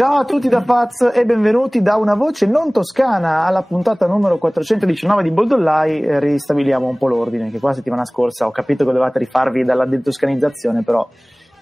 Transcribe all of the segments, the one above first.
Ciao a tutti da Faz e benvenuti da una voce non toscana alla puntata numero 419 di Boldollai. Eh, ristabiliamo un po' l'ordine, che qua settimana scorsa ho capito che dovevate rifarvi dalla detoscanizzazione, però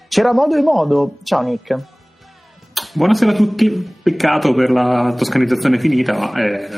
c'era modo e modo. Ciao Nick. Buonasera a tutti, peccato per la toscanizzazione finita, ma eh,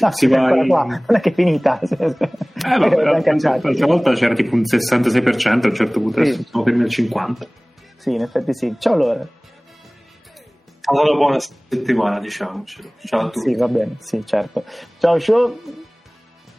no, si va in... qua. non è che è finita. Eh, vabbè, l'altra volta c'era tipo un 66%, a un certo punto adesso siamo fermi al 50%. Sì, in effetti sì. Ciao allora una buona settimana, diciamocelo. Ciao a tutti. Sì, va bene, sì, certo. Ciao Show.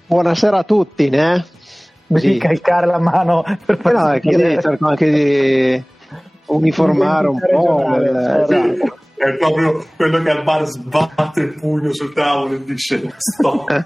Buonasera a tutti, né? Devi sì. calcare la mano per eh no, che cerco anche di uniformare un po'. Il... Sì, è proprio quello che al bar sbatte il pugno sul tavolo e dice stop.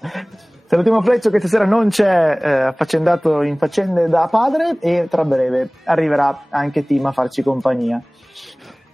Salutiamo Fleccio che stasera non c'è eh, affaccendato in faccende da padre e tra breve arriverà anche Tim a farci compagnia.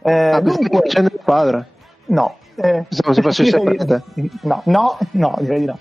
Eh, ah, dunque, facendo il padre? No. Eh, Pensavo si facesse prete. No, no, no, direi di no.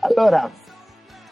Allora,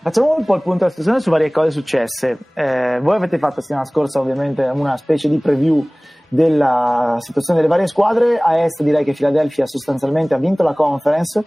facciamo un po' il punto della situazione su varie cose successe. Eh, voi avete fatto la settimana scorsa ovviamente una specie di preview della situazione delle varie squadre. A est direi che Philadelphia sostanzialmente ha vinto la conference,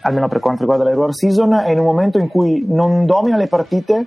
almeno per quanto riguarda la regular season, e in un momento in cui non domina le partite,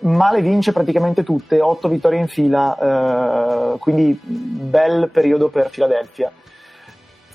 ma le vince praticamente tutte, 8 vittorie in fila, eh, quindi bel periodo per Philadelphia.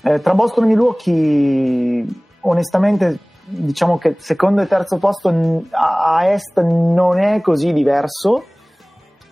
Eh, tra Boston e Milwaukee, onestamente, diciamo che secondo e terzo posto a, est non è così diverso.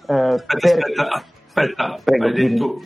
Eh, aspetta, per... aspetta, aspetta. Prego, hai, detto,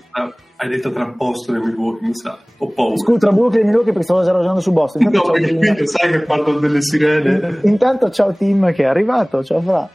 hai, detto, tra Boston e Milwaukee, mi sa, ho paura. Scusa, tra Brooklyn e Milwaukee perché stavo già ragionando su Boston. Intanto no, perché qui sai che parlo delle sirene. Intanto ciao Tim che è arrivato, ciao Fra.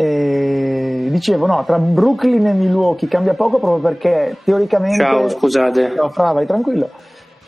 E dicevo, no, tra Brooklyn e Milwaukee cambia poco proprio perché teoricamente. Ciao, scusate. Ciao, Fra, vai tranquillo.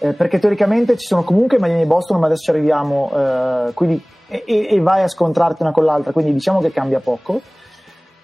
Eh, perché teoricamente ci sono comunque Miami e Boston, ma adesso ci arriviamo, eh, quindi, e, e, vai a scontrarti una con l'altra, quindi diciamo che cambia poco.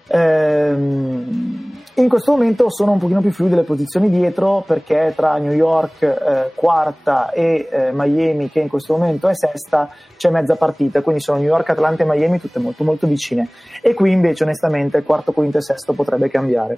Ehm, in questo momento sono un pochino più fluide le posizioni dietro perché tra New York eh, quarta e eh, Miami che in questo momento è sesta c'è mezza partita, quindi sono New York, Atlanta e Miami tutte molto molto vicine e qui invece onestamente quarto, quinto e sesto potrebbe cambiare.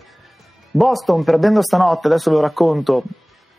Boston perdendo stanotte, adesso ve lo racconto,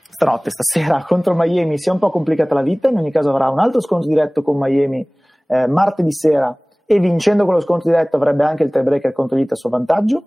stanotte, stasera contro Miami si è un po' complicata la vita, in ogni caso avrà un altro scontro diretto con Miami eh, martedì sera e vincendo con lo sconto diretto avrebbe anche il tiebreaker contro l'Ita a suo vantaggio.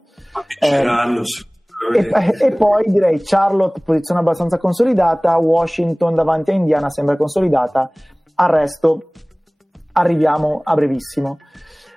Eh, e, e, poi direi Charlotte posizione abbastanza consolidata, Washington davanti a Indiana sembra consolidata, al resto arriviamo a brevissimo.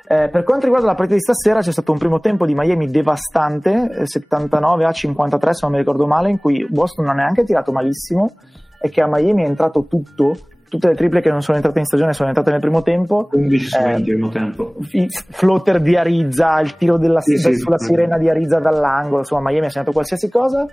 Eh, per quanto riguarda la partita di stasera c'è stato un primo tempo di Miami devastante, 79 a 53 se non mi ricordo male, in cui Boston non ha neanche tirato malissimo e che a Miami è entrato tutto, tutte le triple che non sono entrate in stagione sono entrate nel primo tempo. 11 eh, nel primo tempo. i floater di Arizza il tiro della, sì, sì, sulla sì. sirena di Arizza dall'angolo insomma Miami ha segnato qualsiasi cosa.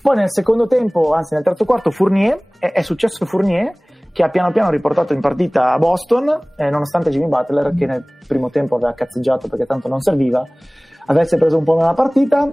Poi nel secondo tempo anzi nel terzo quarto Fournier è, è successo Fournier che ha piano piano riportato in partita a Boston eh, nonostante Jimmy Butler che nel primo tempo aveva cazzeggiato perché tanto non serviva avesse preso un po' nella partita.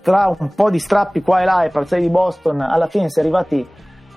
Tra un po' di strappi qua e là e parziali di Boston alla fine si è arrivati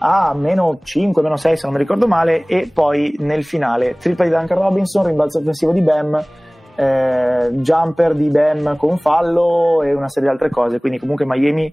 a meno 5, meno 6 se non mi ricordo male e poi nel finale tripla di Duncan Robinson, rimbalzo offensivo di Bam, eh, jumper di Bam con fallo e una serie di altre cose, quindi comunque Miami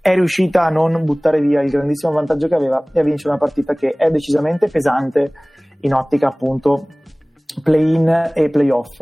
è riuscita a non buttare via il grandissimo vantaggio che aveva e a vincere una partita che è decisamente pesante in ottica appunto play-in e play-off.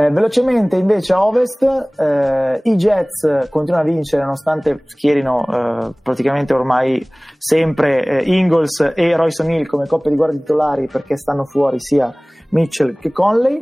Eh, velocemente invece a ovest eh, i Jets continuano a vincere nonostante schierino eh, praticamente ormai sempre eh, Ingles e Royce O'Neill come coppia di guardie titolari perché stanno fuori sia Mitchell che Conley.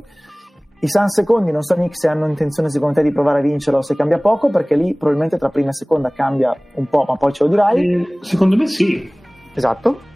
I San secondi non so Nick se hanno intenzione secondo te di provare a vincerlo o se cambia poco perché lì probabilmente tra prima e seconda cambia un po' ma poi ce lo dirai. Eh, secondo me sì. Esatto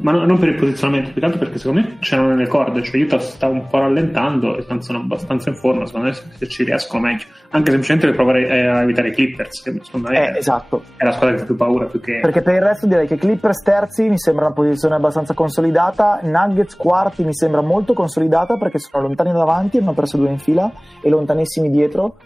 ma no, non per il posizionamento, più che altro perché secondo me c'erano le corde, cioè Utah sta un po' rallentando e sono abbastanza in forma, secondo me se ci riesco meglio, anche semplicemente per provare eh, a evitare i Clippers, che secondo me eh, è, esatto. è la squadra che fa più paura più che... Perché per il resto direi che Clippers terzi mi sembra una posizione abbastanza consolidata, Nuggets quarti mi sembra molto consolidata perché sono lontani davanti, hanno perso due in fila e lontanissimi dietro,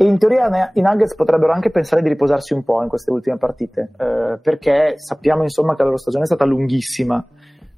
e in teoria i Nuggets potrebbero anche pensare di riposarsi un po' in queste ultime partite, eh, perché sappiamo insomma che la loro stagione è stata lunghissima,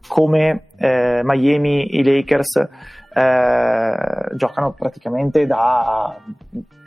come eh, Miami, i Lakers eh, giocano praticamente da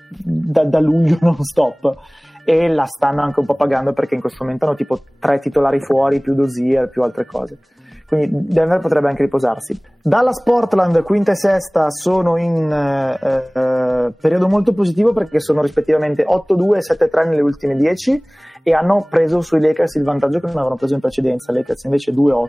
da, da luglio non stop e la stanno anche un po' pagando perché in questo momento hanno tipo tre titolari fuori, più Dozier, più altre cose. Quindi Denver potrebbe anche riposarsi. Dalla Portland, quinta e sesta, sono in eh, eh, periodo molto positivo perché sono rispettivamente 8-2 e 7-3 nelle ultime 10 e hanno preso sui Lakers il vantaggio che non avevano preso in precedenza. Lakers invece 2-8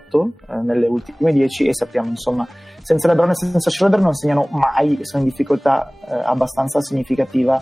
eh, nelle ultime 10 e sappiamo insomma senza LeBron e senza Schroeder non segnano mai sono in difficoltà eh, abbastanza significativa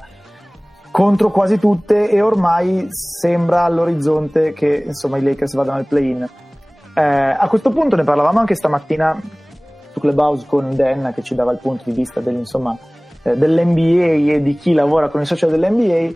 contro quasi tutte e ormai sembra all'orizzonte che insomma i Lakers vadano al play-in. Eh, a questo punto ne parlavamo anche stamattina su Clubhouse con Dan che ci dava il punto di vista eh, dell'NBA e di chi lavora con i social dell'NBA.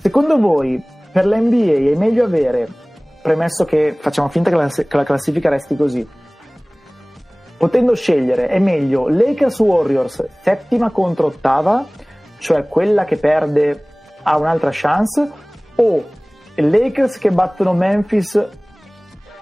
Secondo voi per l'NBA è meglio avere, premesso che facciamo finta che la, che la classifica resti così, potendo scegliere è meglio Lakers Warriors settima contro ottava, cioè quella che perde ha un'altra chance, o Lakers che battono Memphis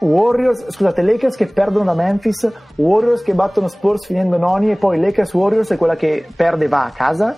Warriors, scusate, Lakers che perdono da Memphis, Warriors che battono Spurs finendo noni e poi Lakers Warriors è quella che perde va a casa.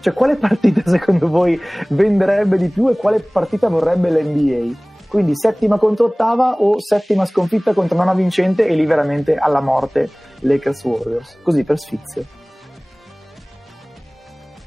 Cioè, quale partita secondo voi venderebbe di più e quale partita vorrebbe l'NBA? Quindi settima contro ottava o settima sconfitta contro nona vincente e lì veramente alla morte Lakers Warriors. Così per sfizio.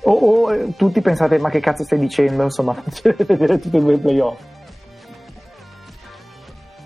O, o eh, tutti pensate, ma che cazzo stai dicendo? Insomma, vedere tutti e due i playoff.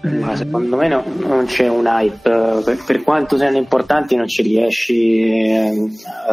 Ma secondo me no, non c'è un hype, per, per, quanto siano importanti non ci riesci eh,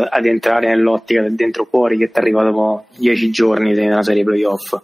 ad entrare nell'ottica del dentro fuori che ti arriva dopo dieci giorni di una serie playoff.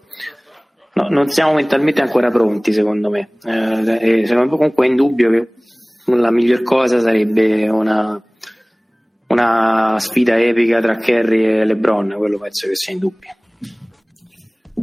No, non siamo mentalmente ancora pronti secondo me, eh, secondo me comunque è indubbio che la miglior cosa sarebbe una, una sfida epica tra Kerry e LeBron, quello penso che sia indubbio.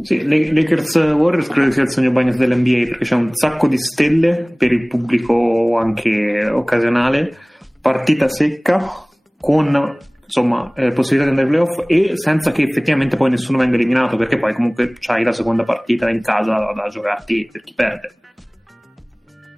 Sì, Lakers Warriors credo sia il sogno bagno dell'NBA perché c'è un sacco di stelle per il pubblico anche occasionale, partita secca con insomma eh, possibilità di andare ai playoff e senza che effettivamente poi nessuno venga eliminato perché poi comunque c'hai la seconda partita in casa da, da giocarti per chi perde.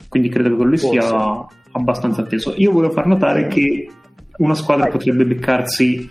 Quindi credo che quello sia abbastanza atteso. Io volevo far notare che una squadra potrebbe beccarsi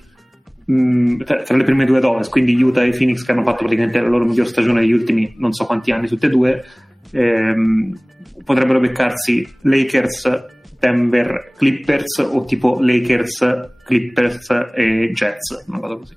mh, tra, tra, le prime due dove, quindi Utah e Phoenix che hanno fatto praticamente la loro miglior stagione negli ultimi non so quanti anni, tutte e due, ehm, potrebbero beccarsi Lakers, Denver, Clippers o tipo Lakers, Clippers e Jets, una cosa così.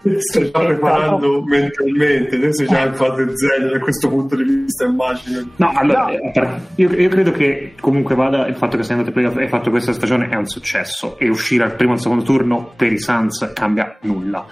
Sto già preparando mentalmente, adesso già il padre Zen da questo punto di vista, immagino. No, allora, no. Eh, io, io, credo che comunque vada il fatto che sia andato playoff e fatto questa stagione è un successo e uscire al primo e al secondo turno per i Suns cambia nulla.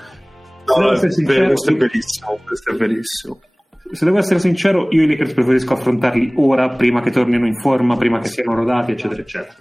No, è sincero, questo è verissimo, questo è verissimo. Se devo essere sincero, io i Lakers preferisco affrontarli ora, prima che tornino in forma, prima che siano rodati, eccetera, eccetera.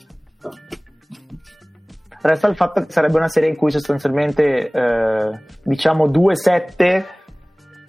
Resta il fatto che sarebbe una serie in cui sostanzialmente, eh, diciamo, 2-7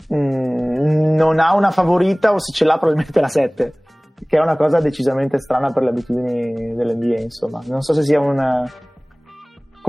mh, mm, non ha una favorita o se ce l'ha probabilmente la 7, che è una cosa decisamente strana per le abitudini dell'NBA, insomma. Non so se sia una,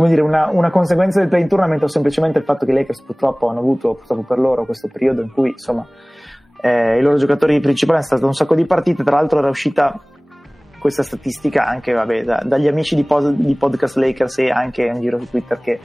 dire, una, una conseguenza del play in tournament o semplicemente il fatto che i Lakers purtroppo hanno avuto, purtroppo per loro, questo periodo in cui, insomma, eh, i loro giocatori principali hanno stato un sacco di partite, tra l'altro era uscita questa statistica anche vabbè, da, dagli amici di, pod, di, Podcast Lakers e anche in giro su Twitter che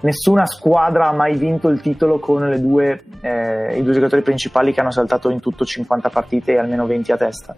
nessuna squadra ha mai vinto il titolo con due, eh, i due giocatori principali che hanno saltato in tutto 50 partite e almeno 20 a testa.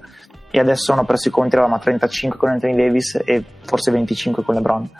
E adesso hanno preso i conti, eravamo a 35 con Anthony Davis e forse 25 con LeBron.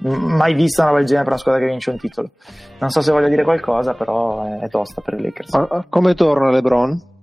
Mai vista una roba per una squadra che vince un titolo. Non so se voglio dire qualcosa però è, è tosta per i Lakers. Come torna LeBron?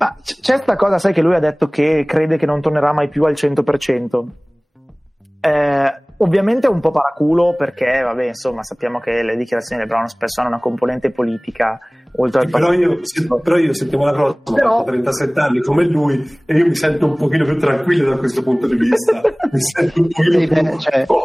Ma c'è questa cosa, sai che lui ha detto che crede che non tornerà mai più al 100%. Eh, ovviamente è un po' paraculo perché, vabbè, insomma, sappiamo che le dichiarazioni di Brown spesso hanno una componente politica oltre al però io, però io settimana prossima però... ho 37 anni come lui e io mi sento un pochino più tranquillo da questo punto di vista. mi sento un pochino sì, più cioè... oh,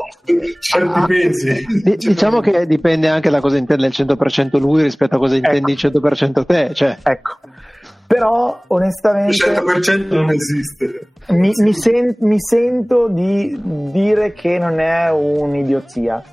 certi ah, pesi. D- diciamo che dipende anche da cosa intende il 100% lui rispetto a cosa intendi ecco. il 100% te. Cioè. Ecco però onestamente il 100% non esiste mi, mi, sen- mi, sento di dire che non è un'idiozia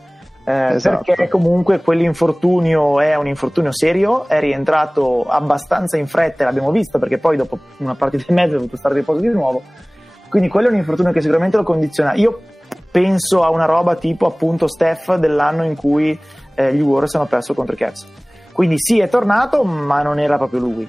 eh, esatto. perché comunque quell'infortunio è un infortunio serio è rientrato abbastanza in fretta l'abbiamo visto perché poi dopo una partita e mezza è dovuto stare a riposo di nuovo quindi quello è un infortunio che sicuramente lo condiziona io penso a una roba tipo appunto Steph dell'anno in cui eh, gli Warriors hanno perso contro i Cavs. Quindi sì, è tornato, ma non era proprio lui.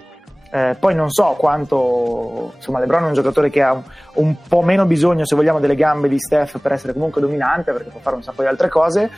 Eh, poi non so quanto, insomma, LeBron è un giocatore che ha un, un, po' meno bisogno, se vogliamo, delle gambe di Steph per essere comunque dominante, perché può fare un sacco di altre cose.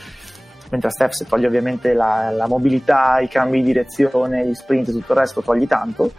Mentre Steph, se togli ovviamente la, la mobilità, i cambi di direzione, gli sprint e tutto il resto, togli tanto.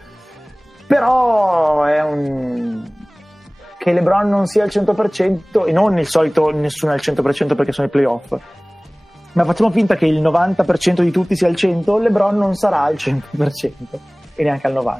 Però è un, che LeBron non sia al 100% e non il solito nessuno è al 100% perché sono i playoff ma facciamo finta che il 90% di tutti sia al 100 LeBron non sarà al 100% e neanche al 90%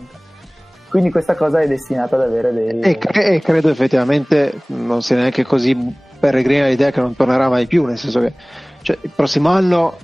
quindi questa cosa è destinata ad avere dei e, e credo effettivamente non sia neanche così peregrina l'idea che non tornerà mai più nel senso che cioè, il prossimo anno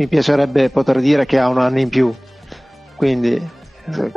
mi piacerebbe poter dire che ha un anno in più. Quindi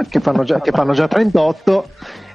che fanno già, che fanno già 38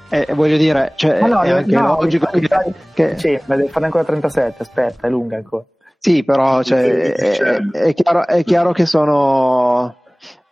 eh, voglio dire, cioè, no, è anche no, logico che, che... Sì, ma deve fare ancora 37, aspetta, è lunga ancora. Sì, però cioè, è, è, chiaro, è, chiaro, che sono...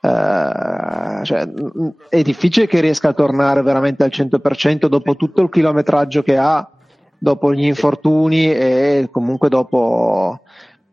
Uh, cioè, è difficile che riesca a tornare veramente al 100% dopo tutto il chilometraggio che ha, dopo gli infortuni e comunque dopo,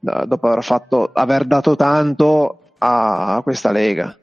dopo aver, fatto, aver dato tanto a, questa lega.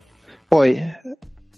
Poi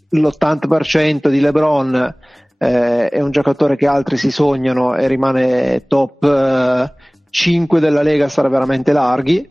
l'80% di LeBron eh, è un giocatore che altri si sognano e rimane top eh, 5 della Lega stare veramente larghi,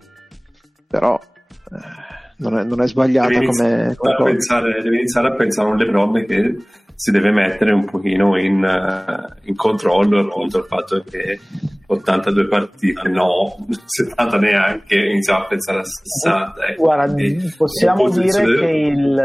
però eh, non, è, non, è, sbagliata devi come, come pensare, devi iniziare a pensare a un LeBron che si deve mettere un pochino in, uh, in controllo appunto il fatto che 82 partite no 70 neanche iniziamo a pensare a 60 ecco. guarda possiamo dire che il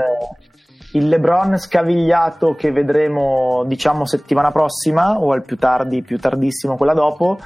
il LeBron scavigliato che vedremo diciamo settimana prossima o al più tardi, più tardissimo quella dopo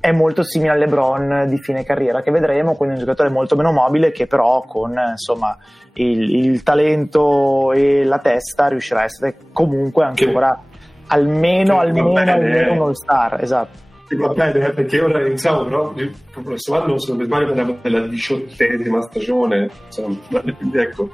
è molto simile al LeBron di fine carriera che vedremo, quindi un giocatore molto meno mobile che però con insomma, il, il, talento e la testa riuscirà a essere comunque ancora che, almeno, almeno, almeno un all-star. Esatto. Va bene, eh, perché ora iniziamo, però il prossimo anno, se non mi sbaglio, parliamo della diciottesima stagione, insomma, quindi ecco,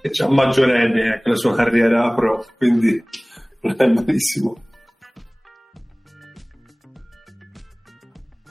e c'è maggiorenne ecco, la sua carriera pro, quindi non è malissimo.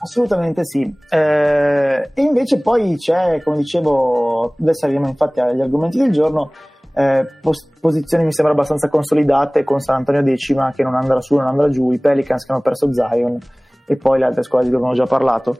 Assolutamente sì. Eh, e invece poi c'è, come dicevo, adesso arriviamo infatti agli argomenti del giorno, eh, pos- posizioni mi sembra abbastanza consolidate con San Antonio decima che non andrà su, non andrà giù, i Pelicans che hanno perso Zion e poi le altre squadre di cui abbiamo già parlato.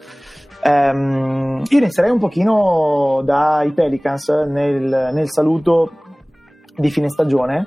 Um, io inizierei un pochino dai Pelicans nel, nel saluto di fine stagione,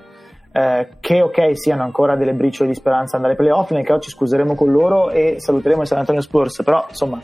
eh, che ok siano ancora delle briciole di speranza andare ai playoff, nel caso ci scuseremo con loro e saluteremo il San Antonio Spurs, però insomma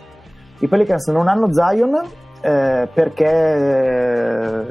i Pelicans non hanno Zion eh, perché eh,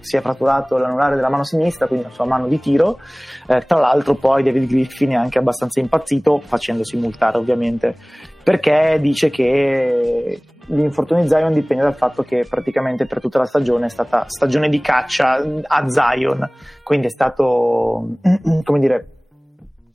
si è fratturato l'anulare della mano sinistra, quindi la sua mano di tiro. Eh, tra l'altro, poi David Griffin è anche abbastanza impazzito, facendosi multare ovviamente, perché dice che l'infortunio di Zion dipende dal fatto che praticamente per tutta la stagione è stata stagione di caccia a Zion, quindi è stato, come dire,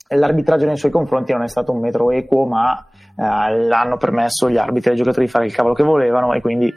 l'arbitraggio nei suoi confronti non è stato un metro equo, ma eh, l'hanno permesso gli arbitri e ai giocatori di fare il cavolo che volevano e quindi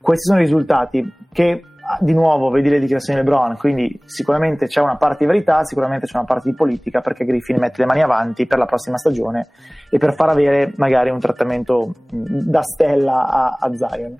questi sono i risultati che di nuovo vedi le dichiarazioni di LeBron, quindi sicuramente c'è una parte di verità, sicuramente c'è una parte di politica perché Griffin mette le mani avanti per la prossima stagione e per far avere magari un trattamento da stella a, a Zion.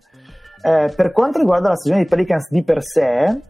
Eh, per quanto riguarda la stagione di Pelicans di per sé,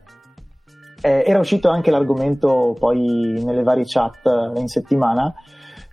eh, era uscito anche l'argomento poi nelle varie chat eh, in settimana.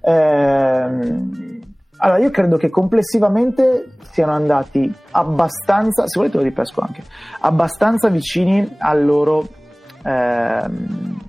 Eh, allora, io credo che complessivamente siano andati abbastanza, se volete lo ripesco anche, abbastanza vicini al loro eh,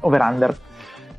over-under.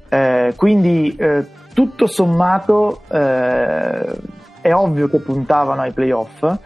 Eh, quindi eh, tutto sommato eh, è ovvio che puntavano ai playoff,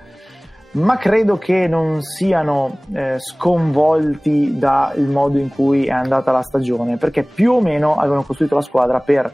ma credo che non siano eh, sconvolti dal modo in cui è andata la stagione, perché più o meno avevano costruito la squadra per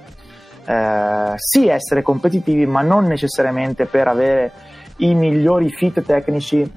eh, sì essere competitivi, ma non necessariamente per avere i migliori fit tecnici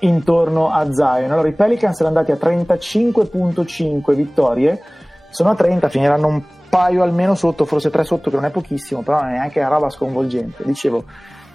intorno a Zion. Allora i Pelicans sono andati a 35.5 vittorie, sono a 30, finiranno un paio almeno sotto, forse tre sotto, che non è pochissimo, però non è neanche una roba sconvolgente. Dicevo,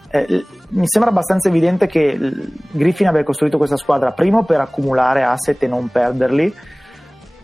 eh, mi sembra abbastanza evidente che Griffin abbia costruito questa squadra primo per accumulare asset e non perderli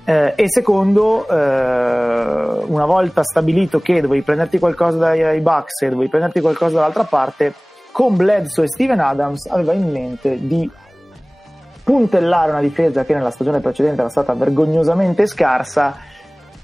eh, e secondo, eh, una volta stabilito che dovevi prenderti qualcosa dai Bucks e dovevi prenderti qualcosa dall'altra parte, con Bledsoe e Steven Adams aveva in mente di puntellare una difesa che nella stagione precedente era stata vergognosamente scarsa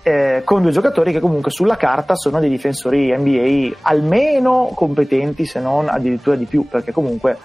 eh, con due giocatori che comunque sulla carta sono dei difensori NBA almeno competenti se non addirittura di più perché comunque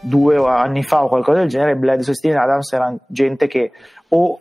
due anni fa o qualcosa del genere Bledsoe e Steven Adams erano gente che o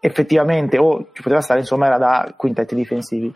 effettivamente o ci poteva stare insomma era da quintetti difensivi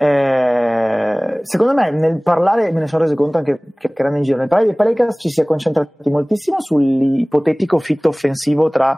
eh, secondo me nel parlare, me ne sono reso conto anche chiacchierando in giro, nel parlare dei Pelicans ci si è concentrati moltissimo sull'ipotetico fit offensivo tra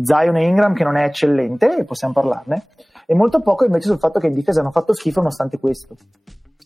Zion e Ingram che non è eccellente, e possiamo parlarne, e molto poco invece sul fatto che in difesa hanno fatto schifo nonostante questo.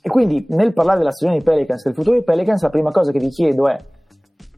E quindi nel parlare della stagione dei Pelicans, del futuro dei Pelicans, la prima cosa che vi chiedo è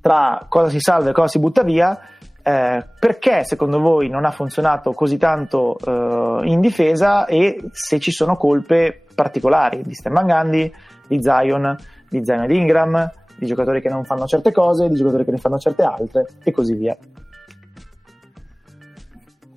tra cosa si salva e cosa si butta via, eh, perché secondo voi non ha funzionato così tanto eh, in difesa e se ci sono colpe particolari di Stan Van Gundy, di Zion, di Zion ed Ingram, di giocatori che non fanno certe cose, di giocatori che ne fanno certe altre e così via.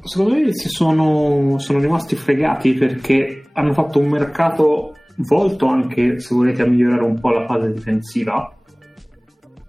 Secondo me si sono, sono rimasti fregati perché hanno fatto un mercato volto anche, se volete, a migliorare un po' la fase difensiva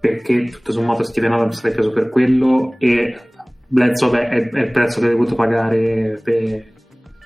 perché tutto sommato Steven Adams l'hai preso per quello e Bledsoe è, è il prezzo che hai dovuto pagare per,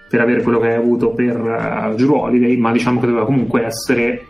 per avere quello che hai avuto per uh, Drew Holiday, ma diciamo che doveva comunque essere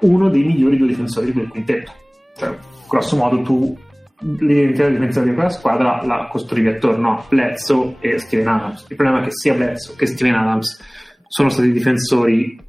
uno dei migliori due difensori di quel quintetto. Cioè, grosso modo tu l'identità difensiva di quella squadra la costruivi attorno a Bledsoe e Steven Adams. Il problema è che sia Bledsoe che Steven Adams sono stati difensori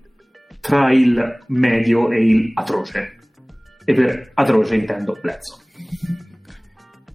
tra il medio e il atroce e per atroce intendo Bledsoe.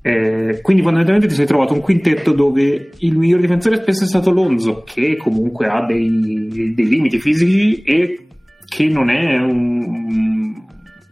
Eh, quindi fondamentalmente ti sei trovato un quintetto dove il miglior difensore spesso è stato Lonzo, che comunque ha dei, dei limiti fisici e che non è un,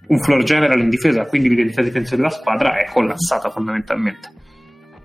un, floor general in difesa, quindi l'identità difensiva della squadra è collassata fondamentalmente.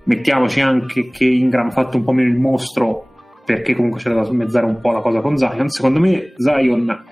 Mettiamoci anche che Ingram ha fatto un po' meno il mostro perché comunque c'era da smezzare un po' la cosa con Zion. Secondo me Zion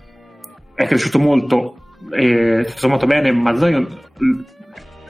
è cresciuto molto eh, tutto sommato bene, ma Zion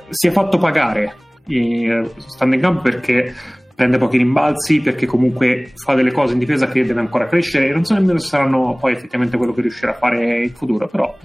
si è fatto pagare eh, stando in campo perché prende pochi rimbalzi, perché comunque fa delle cose in difesa che deve ancora crescere e non so nemmeno se saranno poi effettivamente quello che riuscirà a fare in futuro, però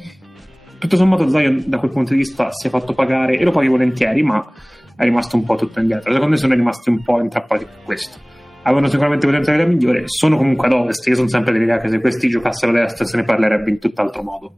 tutto sommato Zion da quel punto di vista si è fatto pagare e lo paghi volentieri, ma è rimasto un po' tutto indietro. Secondo me sono rimasti un po' intrappati con questo. Avevano sicuramente potenzialità migliore, sono comunque ad ovest. Io sono sempre dell'idea che se questi giocassero a destra se ne parlerebbe in tutt'altro modo.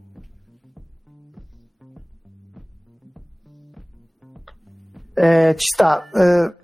Eh, ci sta. Eh,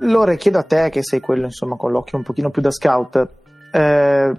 Lore, chiedo a te, che sei quello insomma con l'occhio un pochino più da scout, eh,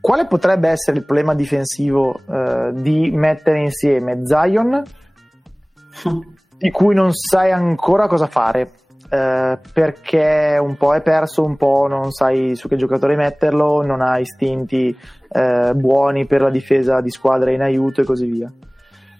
quale potrebbe essere il problema difensivo eh, di mettere insieme Zion, di cui non sai ancora cosa fare? Eh, perché un po' è perso, un po' non sai su che giocatore metterlo, non ha istinti eh, buoni per la difesa di squadra in aiuto e così via.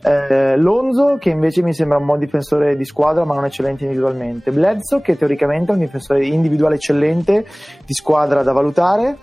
Eh, Lonzo, che invece mi sembra un buon difensore di squadra, ma non eccellente individualmente. Bledsoe, che teoricamente è un difensore individuale eccellente di squadra da valutare.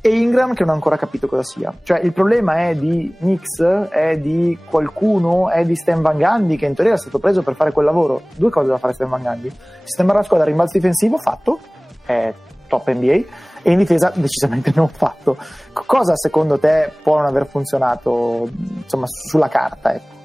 E Ingram, che non ha ancora capito cosa sia. Cioè, il problema è di Nix, è di qualcuno, è di Stan Van Gundy, che in teoria era stato preso per fare quel lavoro. Due cose da fare Stan Van Gundy: sistemare la squadra a rimbalzo difensivo, fatto, è top NBA, e in difesa decisamente non fatto. Cosa secondo te può non aver funzionato, insomma, sulla carta? Ecco?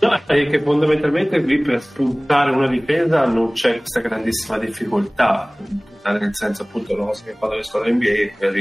No, è che fondamentalmente qui per spuntare una difesa non c'è questa grandissima difficoltà, nel senso appunto una cosa che fanno le squadre NBA per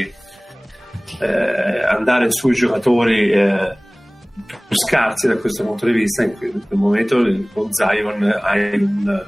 eh, andare sui giocatori eh, più scarsi da questo punto di vista, in quel momento con Zion hai un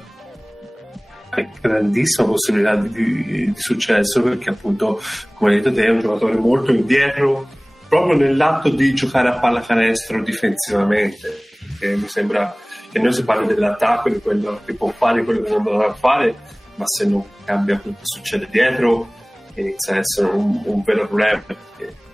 hai grandissima possibilità di, di, successo perché appunto come hai detto te è un giocatore molto indietro proprio nell'atto di giocare a pallacanestro difensivamente che mi sembra che noi si parli dell'attacco, di quello che può fare, quello che non dovrà fare, ma se non cambia quello che succede dietro inizia a essere un, un vero problema.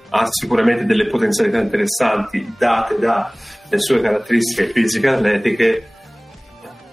Ha sicuramente delle potenzialità interessanti date dalle sue caratteristiche fisiche e atletiche,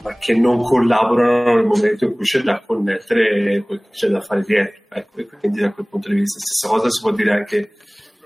ma che non collaborano nel momento in cui c'è da connettere e c'è da fare dietro. Ecco, e quindi da quel punto di vista, stessa cosa si può dire anche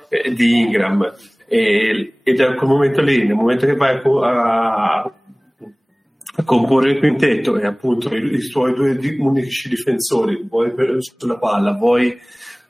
eh, di Ingram e, e, da quel momento lì, nel momento che vai a, a comporre il quintetto e appunto i, i tuoi due di, unici difensori, vuoi sulla palla, vuoi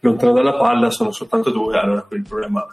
lontano dalla palla, sono soltanto due, allora quel problema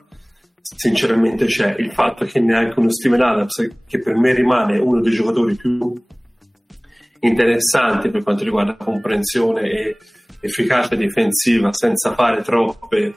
sinceramente c'è. Il fatto che neanche uno Steven Adams, che per me rimane uno dei giocatori più interessanti per quanto riguarda comprensione e efficacia difensiva senza fare troppe,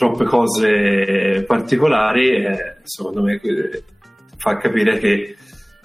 troppe cose particolari, eh, secondo me eh, fa capire che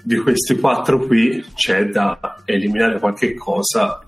di questi quattro qui c'è da eliminare qualche cosa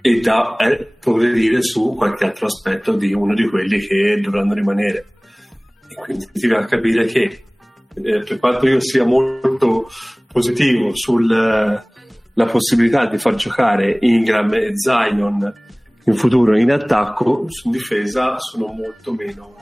e da eh, progredire su qualche altro aspetto di uno di quelli che dovranno rimanere. E quindi ti fa capire che eh, per quanto io sia molto positivo sulla possibilità di far giocare Ingram e Zion in futuro in attacco, su difesa sono molto meno,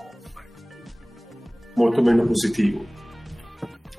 molto meno positivo.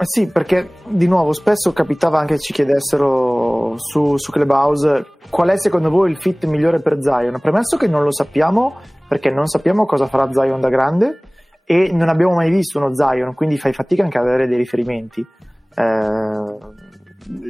Eh sì, perché di nuovo spesso capitava anche che ci chiedessero su, su Clubhouse qual è secondo voi il fit migliore per Zion. Premesso che non lo sappiamo, perché non sappiamo cosa farà Zion da grande e non abbiamo mai visto uno Zion, quindi fai fatica anche ad avere dei riferimenti. Eh,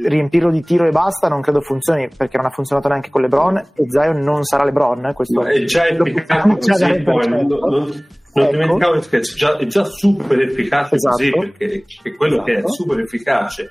riempirlo di tiro e basta non credo funzioni perché non ha funzionato neanche con LeBron e Zion non sarà LeBron. Questo Ma è già efficace così, poi, non, non, non ecco. dimenticavo che è già, è già super efficace esatto. così, perché è quello esatto. che è esatto. super efficace.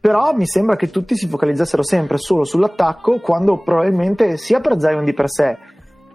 Però mi sembra che tutti si focalizzassero sempre solo sull'attacco, quando probabilmente sia per Zion di per sé,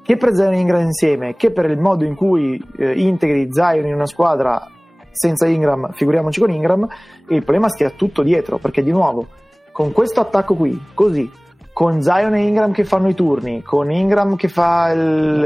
che per Zion Ingram insieme, che per il modo in cui eh, integri Zion in una squadra senza Ingram, figuriamoci con Ingram, il problema stia tutto dietro, perché di nuovo, con questo attacco qui, così, con Zion e Ingram che fanno i turni, con Ingram che fa il,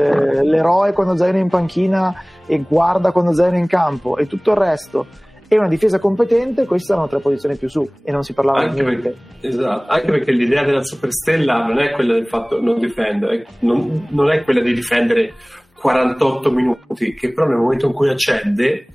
l'eroe quando Zion è in panchina e guarda quando Zion è in campo e tutto il resto e una difesa competente, queste saranno tre posizioni più su e non si parlava anche di niente. Perché, esatto, anche perché l'idea della superstella non è quella del fatto non difendere, non, non è quella di difendere 48 minuti, che però nel momento in cui accende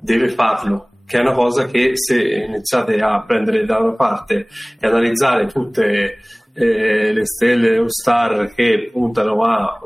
deve farlo che è una cosa che se iniziate a prendere da una parte e analizzare tutte eh, le stelle o star che puntano a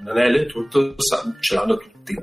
un anello e tutto ce l'hanno tutti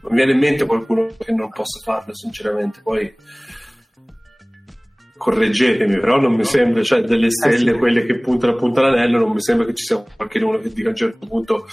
non mi viene in mente qualcuno che non possa farlo sinceramente poi correggetemi però non mi sembra cioè delle stelle eh sì. quelle che puntano appunto all'anello non mi sembra che ci sia qualcuno che dica a un certo punto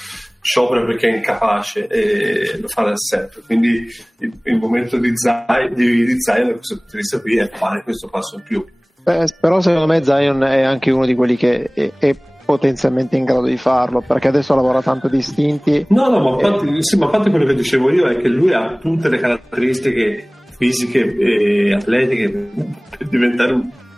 sciopera perché è incapace e lo fa da sempre quindi il, il momento di Zion, di, di Zion da questo punto di vista qui è fare questo passo in più. Eh, però secondo me Zion è anche uno di quelli che è, è, potenzialmente in grado di farlo perché adesso lavora tanto distinti. No, no, ma infatti, e... sì, ma infatti quello che dicevo io è che lui ha tutte le caratteristiche fisiche e atletiche per diventare un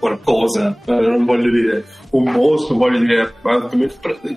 qualcosa, eh, non voglio dire un mostro, voglio dire quantomeno,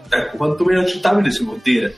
ecco, quantomeno accettabile si può dire.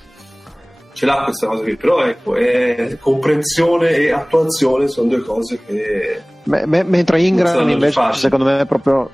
Ce l'ha questa cosa qui, però ecco, è comprensione e attuazione sono due cose che M- mentre Ingram invece secondo me è proprio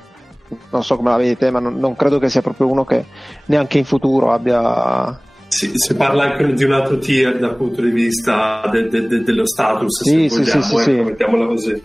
non so come la vedi te ma non, non, credo che sia proprio uno che neanche in futuro abbia sì, si parla anche di un altro tier dal punto di vista de, de, de, dello status sì, se sì, vogliamo, sì, ecco, mettiamola così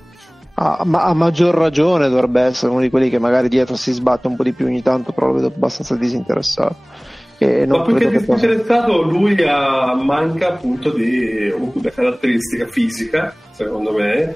Ah, ma a maggior ragione dovrebbe essere uno di quelli che magari dietro si sbatte un po' di più ogni tanto, però lo vedo abbastanza disinteressato. E ma perché disinteressato possa... lui ha, manca appunto di una caratteristica fisica, secondo me,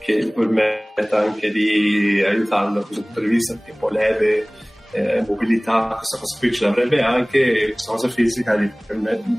che permetta anche di aiutarlo da questo punto di vista, tipo leve, eh, mobilità, questa cosa qui ce l'avrebbe anche, questa cosa fisica gli,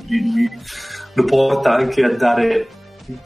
gli, gli, lo porta anche a dare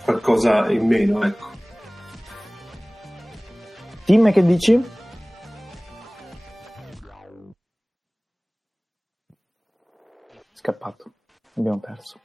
qualcosa in meno. Ecco. Tim, che dici? Scappato, abbiamo perso.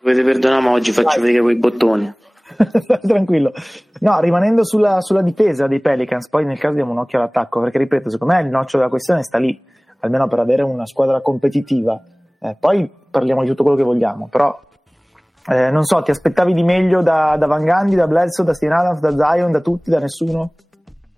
Dovete perdonare, ma oggi faccio Vai. vedere quei bottoni. Tranquillo. No, rimanendo sulla, sulla, difesa dei Pelicans, poi nel caso diamo un occhio all'attacco, perché ripeto, secondo me il noccio della questione sta lì, almeno per avere una squadra competitiva. Eh, poi parliamo di tutto quello che vogliamo, però eh, non so, ti aspettavi di meglio da, da Van Gandhi, da Bledsoe, da Steven Adams, da Zion, da tutti, da nessuno?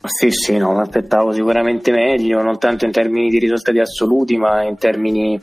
Sì, sì, no, mi aspettavo sicuramente meglio, non tanto in termini di risultati assoluti, ma in termini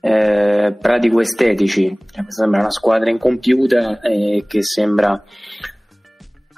eh, pratico-estetici. Cioè, sembra una squadra incompiuta e che sembra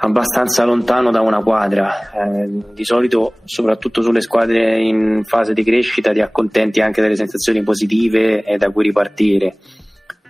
abbastanza lontano da una quadra. Eh, di solito, soprattutto sulle squadre in fase di crescita, ti accontenti anche delle sensazioni positive e da cui ripartire.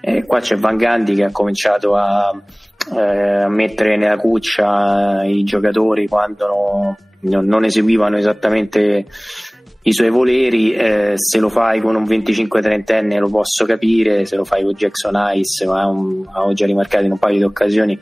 Eh, qua c'è Van Gandhi che ha cominciato a, eh, mettere nella cuccia i giocatori quando no, non eseguivano esattamente i suoi voleri, eh, se lo fai con un 25-30enne lo posso capire, se lo fai con Jackson Ice, ma ho già rimarcato in un paio di occasioni,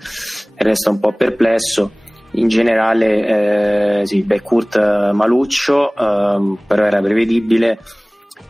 resta un po' perplesso. In generale, eh, sì, Kurt maluccio, eh, però era prevedibile.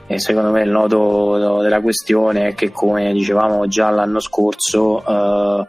E secondo me il nodo della questione è che, come dicevamo già l'anno scorso, eh,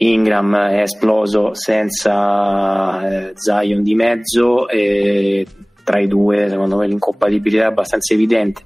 Ingram è esploso senza eh, Zion di mezzo e tra i due secondo me l'incompatibilità è abbastanza evidente.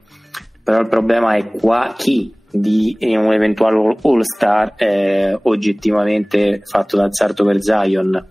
Però il problema è qua chi di un eventuale all star è oggettivamente fatto da Zarto per Zion.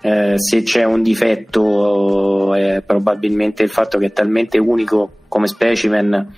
Eh, se c'è un difetto è probabilmente il fatto che è talmente unico come specimen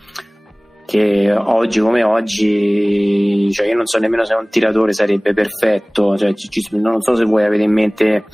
che oggi come oggi cioè io non so nemmeno se un tiratore sarebbe perfetto cioè, ci, non so se vuoi avere in mente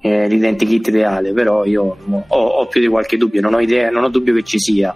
eh, l'identikit ideale, però io ho, ho, più di qualche dubbio, non ho idea, non ho dubbio che ci sia,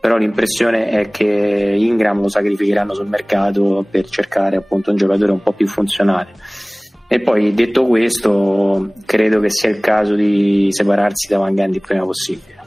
però l'impressione è che Ingram lo sacrificheranno sul mercato per cercare appunto un giocatore un po' più funzionale. E poi detto questo, credo che sia il caso di separarsi da Van Gundy il prima possibile.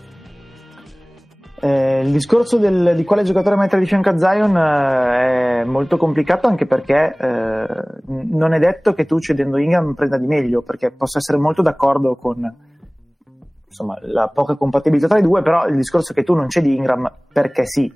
Eh, il discorso del, di quale giocatore mettere di fianco a Zion eh, è molto complicato anche perché eh, non è detto che tu cedendo Ingram prenda di meglio, perché posso essere molto d'accordo con insomma, la poca compatibilità tra i due, però il discorso è che tu non cedi Ingram perché sì,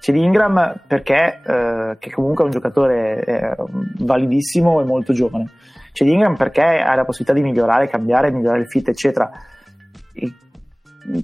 cedi Ingram perché eh, che comunque è un giocatore eh, validissimo e molto giovane, cedi Ingram perché hai la possibilità di migliorare, cambiare, migliorare il fit, eccetera.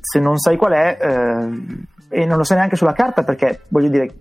Se non sai qual è, eh, e non lo sai neanche sulla carta, perché voglio dire,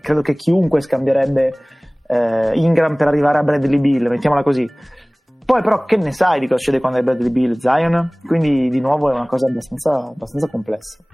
credo che chiunque scambierebbe eh, Ingram per arrivare a Bradley Bill, mettiamola così. Poi però che ne sai di cosa succede quando è Bradley Bill, Zion? Quindi di nuovo è una cosa abbastanza, abbastanza complessa.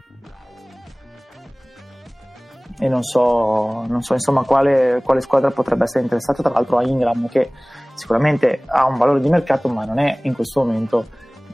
E non so, non so insomma quale, quale, squadra potrebbe essere interessata, tra l'altro a Ingram che sicuramente ha un valore di mercato ma non è in questo momento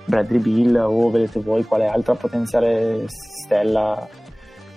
Bradley Bill o vedete voi quale altra potenziale stella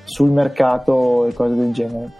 sul mercato e cose del genere.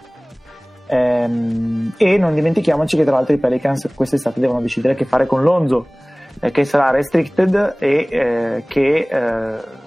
Ehm, e non dimentichiamoci che tra l'altro i Pelicans quest'estate devono decidere che fare con Lonzo, eh, che sarà restricted e eh, che eh,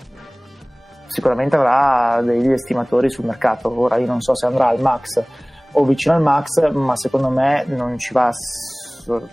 sicuramente avrà degli estimatori sul mercato. Ora io non so se andrà al max o vicino al max, ma secondo me non ci va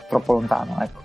troppo lontano. Ecco.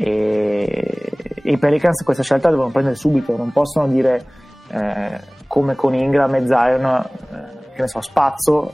E i Pelicans questa scelta devono prendere subito, non possono dire eh, come con Ingram e Zion, eh, che ne so, spazzo,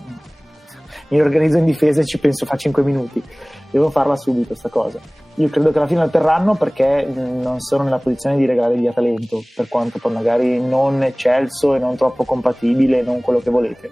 mi organizzo in difesa e ci penso fa 5 minuti. Devo farla subito questa cosa. Io credo che alla fine la terranno perché non sono nella posizione di regalare via talento, per quanto poi magari non eccelso e non troppo compatibile, non quello che volete.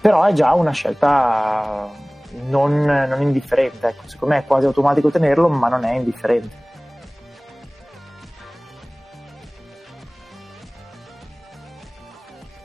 Però è già una scelta non, non indifferente. Ecco, secondo me è quasi automatico tenerlo, ma non è indifferente.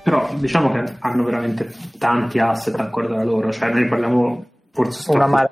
Però diciamo che hanno veramente tanti asset ancora da loro, cioè noi parliamo forse una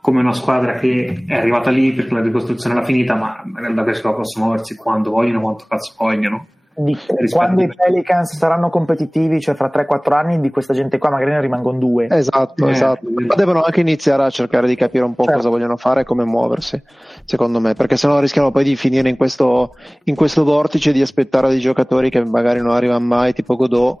come una squadra che è arrivata lì perché la ricostruzione era finita, ma in realtà questi possono muoversi quando vogliono, quanto cazzo vogliono di, quando i Pelicans saranno competitivi, cioè fra 3-4 anni, di questa gente qua magari ne rimangono due. Esatto, eh, esatto. Ma devono anche iniziare a cercare di capire un po' certo. cosa vogliono fare e come muoversi, secondo me, perché sennò rischiano poi di finire in questo, in questo vortice di aspettare dei giocatori che magari non arrivano mai, tipo Godot.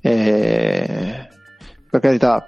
E... Per carità,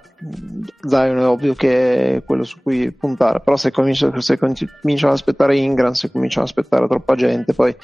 Zion è ovvio che è quello su cui puntare, però se cominciano, se cominciano ad aspettare Ingram, se cominciano ad aspettare troppa gente, poi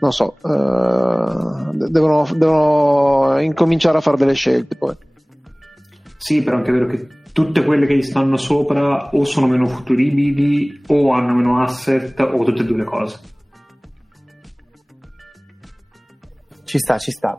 non so, uh, devono, devono, incominciare a fare delle scelte poi. Sì, però è anche vero che tutte quelle che gli stanno sopra o sono meno futuribili o hanno meno asset o tutte e due le cose. Ci sta, ci sta.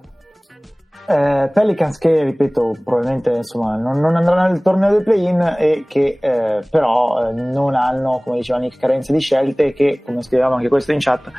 Eh, Pelicans che, ripeto, probabilmente insomma, non, non, andranno nel torneo del play-in e che eh, però eh, non hanno, come diceva Nick, carenze di scelte e che, come scrivevamo anche questo in chat,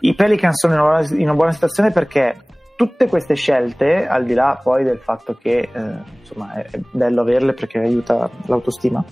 i Pelicans sono in una, in una buona situazione perché tutte queste scelte, al di là poi del fatto che eh, insomma è bello averle perché aiuta l'autostima,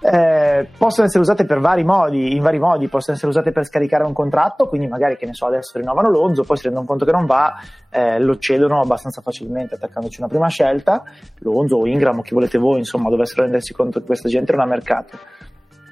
eh, possono essere usate per vari modi, in vari modi, possono essere usate per scaricare un contratto, quindi magari che ne so, adesso rinnovano Lonzo, poi si rendono conto che non va, eh, lo cedono abbastanza facilmente attaccandoci una prima scelta, Lonzo o Ingram o chi volete voi, insomma, dovessero rendersi conto che questa gente non ha mercato.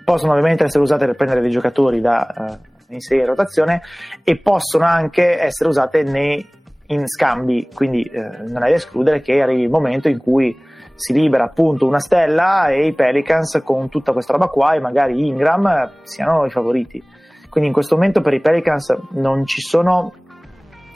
Possono ovviamente essere usate per prendere dei giocatori da eh, inserire in rotazione e possono anche essere usate nei in scambi, quindi eh, non è da escludere che arrivi il momento in cui si libera appunto una stella e i Pelicans con tutta questa roba qua e magari Ingram siano i favoriti. Quindi in questo momento per i Pelicans non ci sono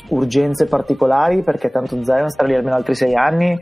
urgenze particolari perché tanto Zion starà lì almeno altri sei anni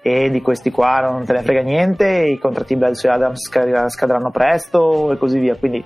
e di questi qua non te ne frega niente, i contratti Bledsoe e Adams scadranno presto e così via, quindi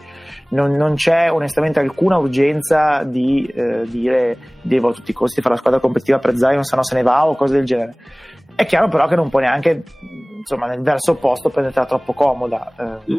non, non c'è onestamente alcuna urgenza di eh, dire devo a tutti i costi fare la squadra competitiva per Zion se no se ne va o cose del genere. È chiaro però che non può neanche insomma nel verso opposto prendertela troppo comoda. Eh,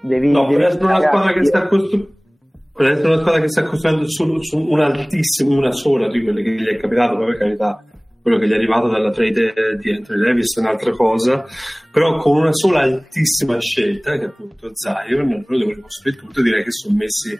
devi, no, devi per essere una squadra che sta costruendo essere una squadra che sta costruendo su, su un altissimo, una sola di quelle che gli è capitato, per carità quello che gli è arrivato dalla trade di Anthony Davis è un'altra cosa, però con una sola altissima scelta, che è appunto Zion, loro devono costruire tutto e direi che sono messi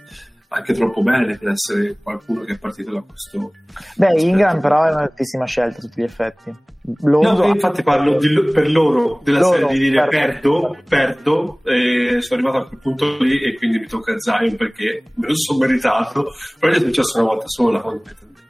anche troppo bene per essere qualcuno che è partito da questo. Beh, Ingram però è un'altissima scelta a tutti gli effetti. Lonzo... No, infatti parlo di, per loro della loro, serie di dire perdo, perdo, e sono arrivato a quel punto lì e quindi mi tocca Zion perché me lo sono meritato, però è successo una volta sola fondamentalmente.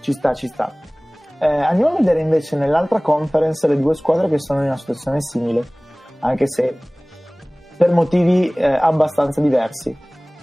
Ci sta, ci sta. Eh, andiamo a vedere invece nell'altra conference le due squadre che sono in una situazione simile, anche se per motivi eh, abbastanza diversi.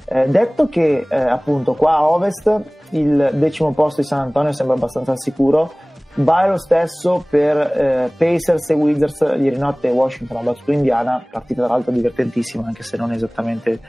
Eh, detto che eh, appunto qua a ovest il decimo posto di San Antonio sembra abbastanza sicuro, vale lo stesso per eh, Pacers e Wizards ieri notte Washington ha battuto Indiana, partita tra l'altro divertentissima anche se non esattamente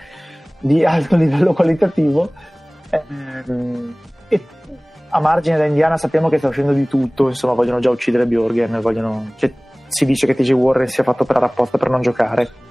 di alto livello qualitativo. Ehm, e a margine da Indiana sappiamo che sta uscendo di tutto, insomma vogliono già uccidere Bjorgen, vogliono... cioè, si dice che TJ Warren sia fatto per apposta per non giocare.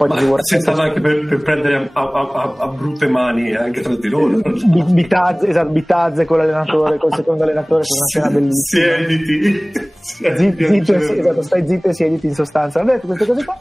Poi Ma si è stato anche per, per prendere a, a, a, brutte mani anche tra di loro. Bitazze, esatto, Bitazze con l'allenatore, col secondo allenatore, con una scena bellissima. Siediti. Zitto, zitto, esatto, stai zitto e siediti in sostanza. Vabbè, queste cose qua.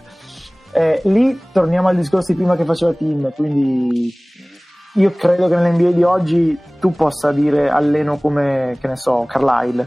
Eh, lì torniamo al discorso di prima che faceva Tim, quindi io credo che nell'NBA di oggi tu possa dire alleno come, che ne so, Carlisle,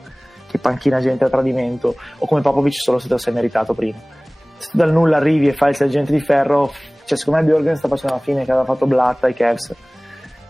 che panchina gente a tradimento, o come Popovic solo se te lo sei meritato prima. Se tu dal nulla arrivi e fai il sergente di ferro, cioè secondo me Bjorgen sta facendo la fine che aveva fatto Blatt ai Cavs.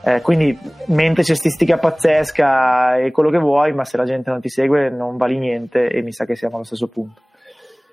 Eh, quindi mente cestistica pazzesca e quello che vuoi, ma se la gente non ti segue non vali niente e mi sa che siamo allo stesso punto.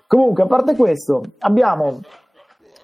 Comunque, a parte questo, abbiamo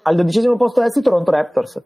al dodicesimo posto est Toronto Raptors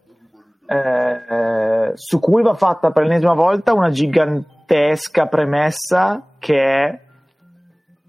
eh, su cui va fatta per l'ennesima volta una gigantesca premessa che è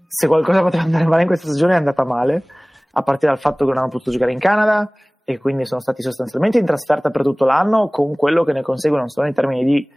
se qualcosa poteva andare male in questa stagione è andata male, a partire dal fatto che non hanno potuto giocare in Canada e quindi sono stati sostanzialmente in trasferta per tutto l'anno con quello che ne consegue non solo in termini di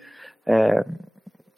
eh,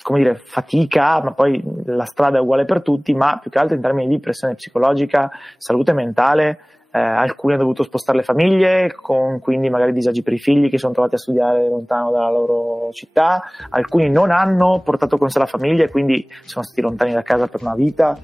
come dire, fatica, ma poi la strada è uguale per tutti, ma più che altro in termini di pressione psicologica, salute mentale, eh, alcuni hanno dovuto spostare le famiglie, con quindi magari disagi per i figli che sono trovati a studiare lontano dalla loro città, alcuni non hanno portato con sé la famiglia e quindi sono stati lontani da casa per una vita.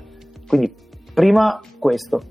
Quindi prima questo.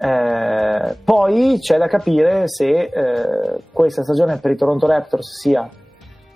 Eh, poi c'è da capire se eh, questa stagione per i Toronto Raptors sia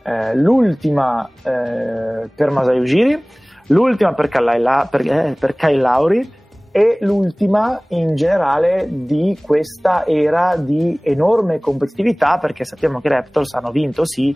eh, l'ultima eh, per Masai Ujiri, l'ultima per Kyle, per, eh, per Kyle Lauri e l'ultima in generale di questa era di enorme competitività perché sappiamo che i Raptors hanno vinto sì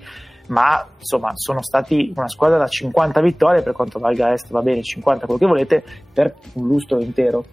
ma insomma sono stati una squadra da 50 vittorie per quanto valga est va bene 50 quello che volete per un lustro intero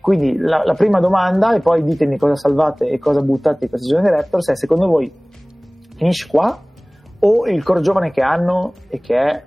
quindi la, la prima domanda e poi ditemi cosa salvate e cosa buttate di questa stagione dei Raptors è secondo voi finisce qua o il core giovane che hanno e che è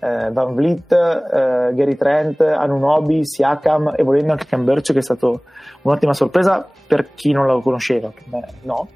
eh, Van Vliet, eh, Gary Trent, Anunobi, Siakam e volendo anche Cambercio che è stato un'ottima sorpresa per chi non lo conosceva, me no,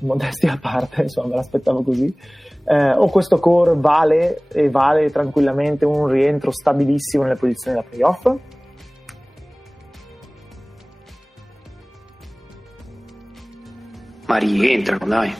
modestia a parte, insomma me l'aspettavo così. Eh, o questo core vale e vale tranquillamente un rientro stabilissimo nelle posizioni da playoff? Ma rientrano, dai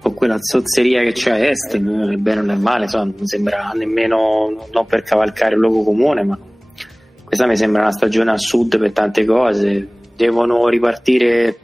con quella zozzeria che c'è a est, è bene o è male, insomma, non sembra nemmeno non per cavalcare il luogo comune, ma questa mi sembra una stagione a sud per tante cose. Devono ripartire,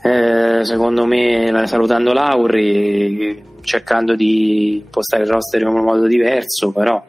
eh, secondo me, salutando Lauri, cercando di impostare il roster in un modo diverso, però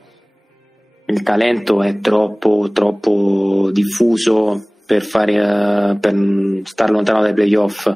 il talento è troppo, troppo diffuso per, fare, uh, per star lontano dai playoff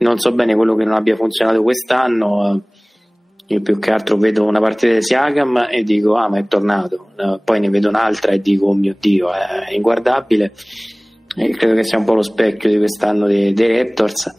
non so bene quello che non abbia funzionato quest'anno. Io più che altro vedo una partita di Siagam e dico, ah, ma è tornato. Poi ne vedo un'altra e dico, oh mio Dio, è inguardabile. E credo che sia un po' lo specchio di quest'anno dei, dei Raptors.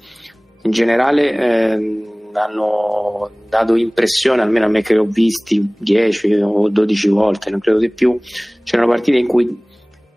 In generale eh, hanno dato impressione, almeno a me che li ho visti 10 o 12 volte, non credo di più. C'erano partite in cui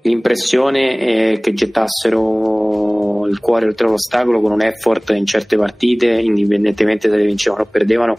l'impressione è che gettassero il cuore oltre l'ostacolo con un effort in certe partite, indipendentemente se le vincevano o perdevano,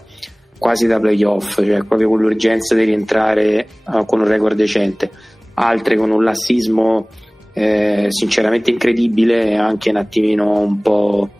quasi da playoff, cioè proprio con l'urgenza di rientrare uh, con un record decente. Altre con un lassismo eh, sinceramente incredibile anche un attimino un po',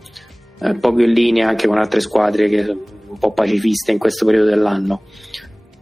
eh, un po' più in linea anche con altre squadre che sono un po' pacifiste in questo periodo dell'anno.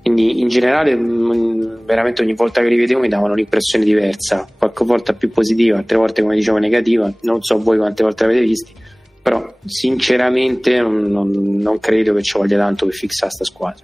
Quindi in generale mh, mm, veramente ogni volta che li vedevo mi davano un'impressione diversa, qualche volta più positiva, altre volte come dicevo negativa, non so voi quante volte l'avete visti, però sinceramente non, non, non credo che ci voglia tanto per fissare sta squadra.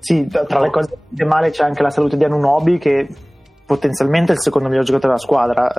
Sì, tra le cose che male c'è anche la salute di Anunobi che potenzialmente è il secondo miglior giocatore della squadra,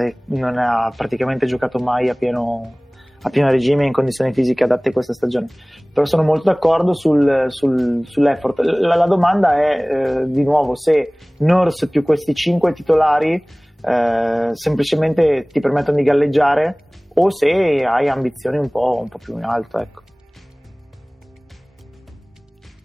eh, non ha praticamente giocato mai a pieno a pieno regime in condizioni fisiche adatte questa stagione. Però sono molto d'accordo sul, sul, sull'effort. La, la, domanda è eh, di nuovo se Nurse più questi cinque titolari eh, semplicemente ti permettono di galleggiare o se hai ambizioni un po', un po più in alto. Ecco.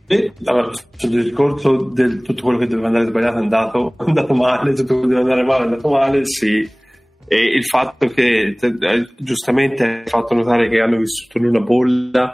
E sul discorso del tutto quello che doveva andare sbagliato è andato, è andato male, tutto quello che doveva andare male è andato male, sì e il fatto che eh, giustamente hai fatto notare che hanno vissuto in una bolla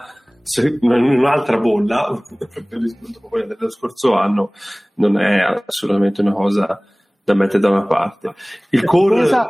in un'altra bolla dopo quella dello scorso anno non è assolutamente una cosa da mettere da una parte. Il core pensa,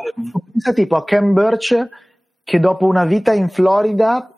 pensa tipo a Ken Birch che dopo una vita in Florida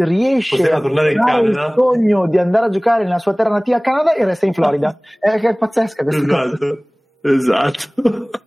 riesce a tornare in Canada il sogno di andare a giocare nella sua terra natia a Canada e resta in Florida. È, è pazzesca questa esatto, cosa esatto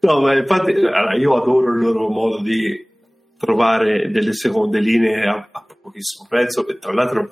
No, ma infatti allora, io adoro il loro modo di trovare delle seconde linee a, a pochissimo prezzo e tra l'altro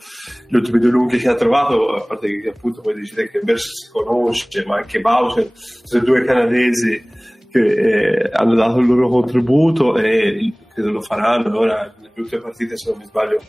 le ultime due lunghe che ha trovato a parte che appunto poi decide che Verso si conosce ma anche Bowser sono due canadesi che eh, hanno dato il loro contributo e credo lo faranno. Ora nelle ultime partite se non mi sbaglio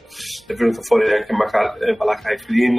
è venuto fuori anche Malakai Flynn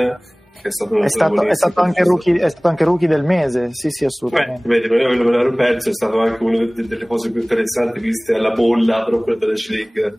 è stato, è stato, è stato, anche rookie, è stato anche rookie del mese, sì, sì, assolutamente. Beh, vedi, me l'ero perso, è stato anche una delle cose più interessanti viste alla bolla proprio della C-League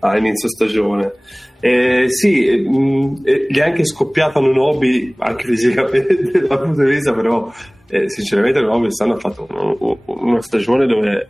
a inizio stagione. Eh, sì, mh, mm, gli è anche scoppiato un hobby, anche fisicamente dal punto di vista, però eh, sinceramente hobby quest'anno ha fatto uno, una stagione dove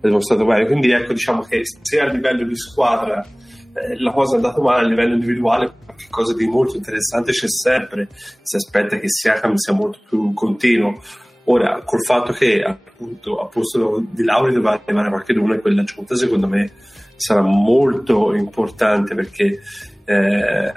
è dimostrato bene, quindi ecco diciamo che se a livello di squadra eh, la cosa è andata male a livello individuale, qualcosa di molto interessante c'è sempre, si aspetta che Siakam sia molto più continuo. Ora, col fatto che appunto a posto di Lauri doveva arrivare qualche e quella giunta secondo me sarà molto importante perché eh,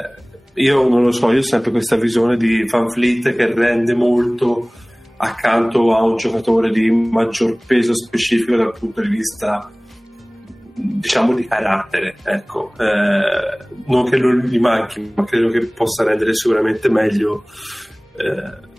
io non lo so, io ho sempre questa visione di Van Fleet che rende molto accanto a un giocatore di maggior peso specifico dal punto di vista diciamo di carattere, ecco, eh, non che non gli manchi, ma credo che possa rendere sicuramente meglio eh,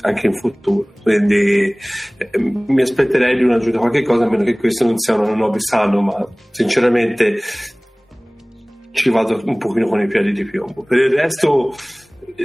anche in futuro. Quindi eh, mi aspetterei di un'aggiunta qualche cosa, a meno che questo non sia un hobby sano, ma sinceramente ci vado un pochino con i piedi di piombo. Per il resto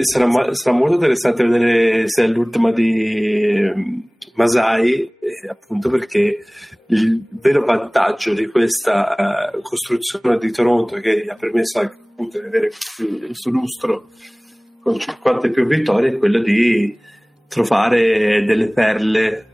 sarà, sarà molto interessante vedere se è l'ultima di Masai, eh, appunto perché il vero vantaggio di questa uh, costruzione di Toronto che gli ha permesso anche appunto, di avere questo lustro con 50 più vittorie è quello di trovare delle perle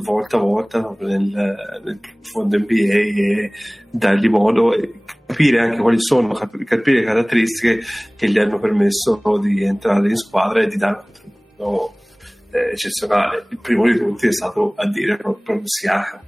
volta a volta nel, nel fondo NBA e dargli modo e capire anche quali sono, capire le caratteristiche che gli hanno permesso di entrare in squadra e di dare un contributo eh, eccezionale. Il primo di tutti è stato a dire proprio Siakam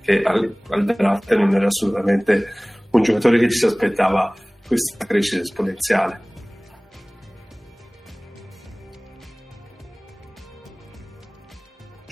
che al, al draft non era assolutamente un giocatore che ci si aspettava questa crescita esponenziale.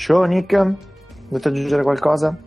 Ciao Nick, volete aggiungere qualcosa?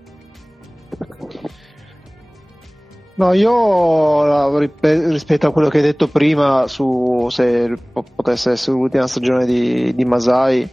No, io rispetto a quello che hai detto prima su se potesse essere l'ultima stagione di, di, Masai,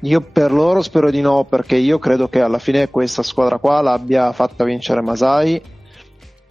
io per loro spero di no, perché io credo che alla fine questa squadra qua l'abbia fatta vincere Masai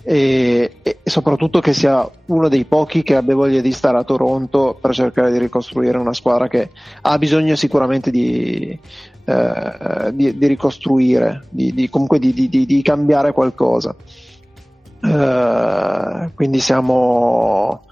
e, e, soprattutto che sia uno dei pochi che abbia voglia di stare a Toronto per cercare di ricostruire una squadra che ha bisogno sicuramente di, eh, di, di ricostruire, di, di comunque di, cambiare qualcosa. Uh, quindi siamo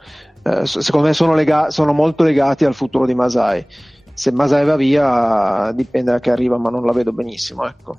uh, secondo me sono, lega- sono, molto legati al futuro di Masai se Masai va via dipende da che arriva ma non la vedo benissimo ecco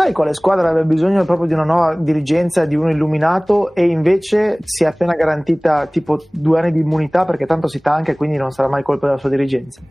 Sai quale squadra aveva bisogno proprio di una nuova dirigenza, di uno illuminato e invece si è appena garantita tipo due anni di immunità perché tanto si tanca e quindi non sarà mai colpa della sua dirigenza?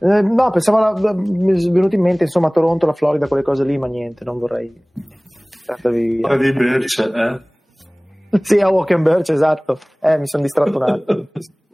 Eh, no, pensavo, mi è venuto in mente insomma Toronto, la Florida, quelle cose lì, ma niente, non vorrei. Parla di Birch, eh? sì, a Walk and Birch, esatto. Eh, mi sono distratto un attimo.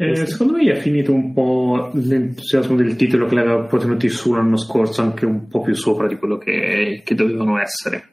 Eh, secondo me è finito un po' l'entusiasmo del titolo che l'aveva poi tenuti su l'anno scorso, anche un po' più sopra di quello che, che dovevano essere.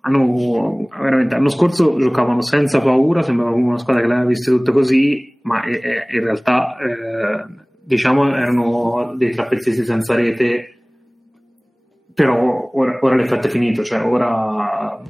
Hanno, l'anno scorso giocavano senza paura, sembrava una squadra che le aveva viste tutte così, ma è, è, in realtà eh, diciamo erano dei trappezzisti senza rete, però ora, ora l'effetto è finito, cioè ora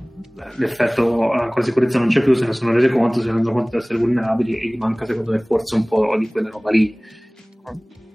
l'effetto con la sicurezza non c'è più, se ne sono resi conto, si rendono conto di essere vulnerabili e gli manca secondo me forse un po' di quella roba lì.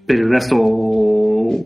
Per il resto,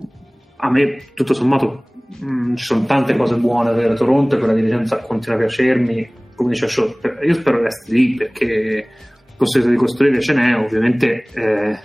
a me tutto sommato mh, mm, ci sono tante cose buone da Toronto e quella dirigenza continua a piacermi. Come dice Shaw, io spero resti lì perché possibilità di costruire ce n'è, ovviamente. Eh,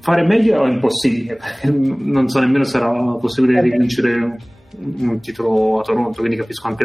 fare meglio è impossibile, non so nemmeno se sarà possibile rivincere un, titolo a Toronto, quindi capisco anche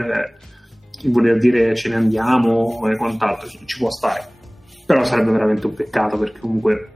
voler dire ce ne andiamo e quant'altro, ci può stare. Però sarebbe veramente un peccato perché comunque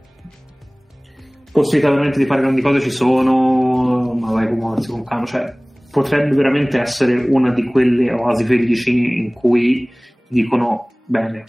possibilità di fare grandi cose ci sono, ma vai come con calma, cioè potrebbe veramente essere una di quelle oasi felici in cui dicono bene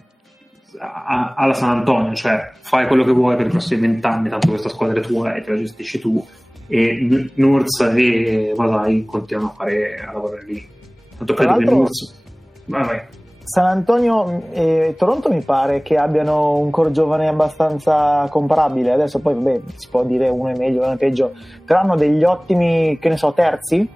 alla San Antonio, cioè fai quello che vuoi per i prossimi vent'anni, tanto questa squadra è tua e te la gestisci tu e Nurz e Vasai continuano a fare a lavorare lì. Tanto credo che Nurz Vai, vai. San Antonio e Toronto mi pare che abbiano un core giovane abbastanza comparabile. Adesso poi vabbè, si può dire uno è meglio, uno è peggio, però hanno degli ottimi, che ne so, terzi.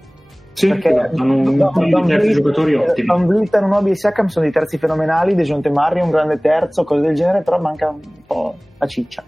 Sì, perché hanno un Don, terzi giocatori ottimi. Don Vlitter, Nobi e Siakam sono dei terzi fenomenali, De Jonte Marri un grande terzo, cose del genere, però manca un po' la ciccia.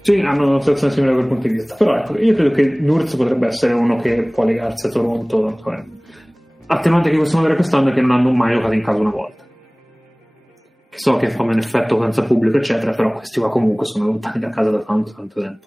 Sì, hanno una situazione simile da quel punto di vista. Però ecco, io credo che Nurz potrebbe essere uno che può legarsi a Toronto. Attenuante che possiamo avere quest'anno è che non hanno mai giocato in casa una volta. So che fa un effetto senza pubblico, eccetera, però questi qua comunque sono lontani da casa da tanto, tanto tempo.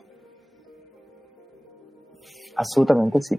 Assolutamente sì.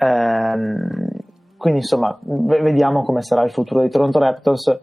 Ehm, quindi insomma, vediamo come sarà il futuro dei Toronto Raptors. Eh,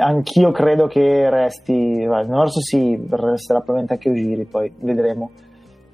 anch'io credo che resti, Norso sì, resterà probabilmente anche Ugiri, poi vedremo.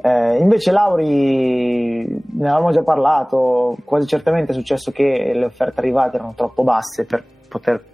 Eh, invece Lauri, ne avevamo già parlato, quasi certamente è successo che le offerte arrivate erano troppo basse per poter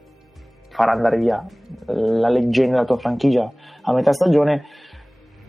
far andare via la leggenda della tua franchigia a metà stagione.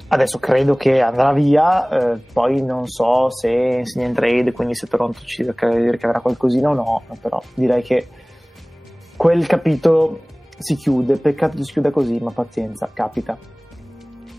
Adesso credo che andrà via, eh, poi non so se insegna in trade, quindi se Toronto ci ricaverà qualcosina o no, però direi che quel capitolo si chiude, peccato si chiuda così, ma pazienza, capita.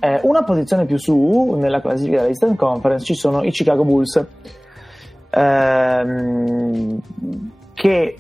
Eh, una posizione più su nella classifica dell'Eastern Conference ci sono i Chicago Bulls ehm, che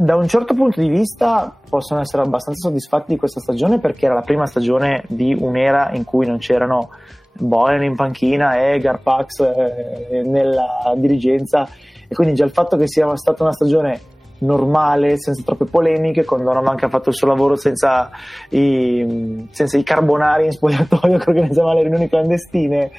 da un certo punto di vista possono essere abbastanza soddisfatti di questa stagione perché era la prima stagione di un'era in cui non c'erano Boyan in panchina e Garpax eh, nella dirigenza. E quindi già il fatto che sia stata una stagione normale, senza troppe polemiche, con Donovan che ha fatto il suo lavoro senza i, senza i carbonari in spogliatoio che organizzava le riunioni clandestine,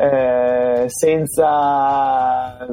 eh, senza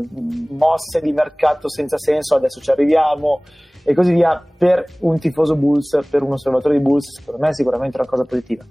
mosse di mercato senza senso, adesso ci arriviamo e così via, per un tifoso Bulls, per un osservatore di Bulls, secondo me è sicuramente una cosa positiva.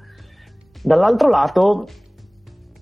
Dall'altro lato,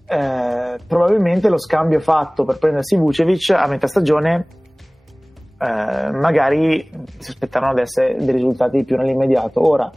eh, probabilmente lo scambio fatto per prendersi Vucevic a metà stagione eh, magari si aspettavano adesso dei risultati più nell'immediato. Ora,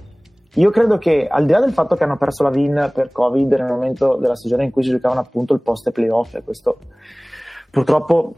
io credo che al di là del fatto che hanno perso la VIN per Covid nel momento della stagione in cui si giocavano appunto il post playoff, e questo purtroppo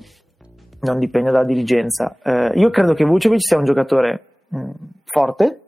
non dipende dalla dirigenza, eh, io credo che Vucevic sia un giocatore mh, mm, forte,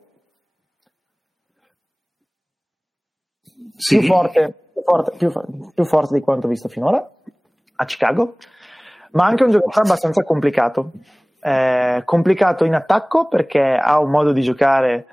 sì. più, forte, più, forte, più, più forte di quanto visto finora a Chicago ma anche un giocatore abbastanza complicato. Eh, complicato in attacco perché ha un modo di giocare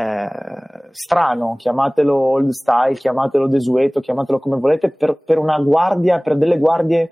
eh, strano, chiamatelo old style, chiamatelo desueto, chiamatelo come volete, per, per una guardia, per delle guardie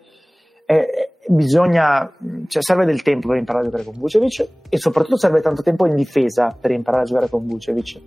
eh, bisogna, cioè serve del tempo per imparare a giocare con Vucevic e soprattutto serve tanto tempo in difesa per imparare a giocare con Vucevic.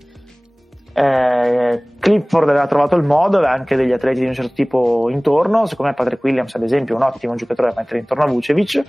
Eh, Clifford aveva trovato il modo, aveva anche degli atleti di un certo tipo intorno. Secondo me, Patrick Williams, ad esempio, è un ottimo giocatore da mettere intorno a Vucevic,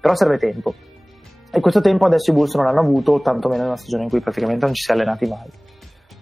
però serve tempo. E questo tempo adesso i Bulls non l'hanno avuto, tantomeno in una stagione in cui praticamente non ci si è allenati mai.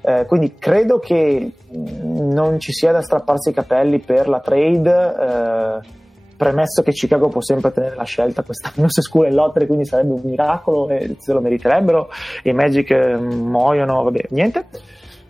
Eh, quindi credo che non ci sia da strapparsi i capelli per la trade. Eh, premesso che Chicago può sempre tenere la scelta quest'anno se School e lottery quindi sarebbe un miracolo e se lo meriterebbero i Magic eh, muoiono vabbè niente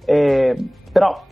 eh, però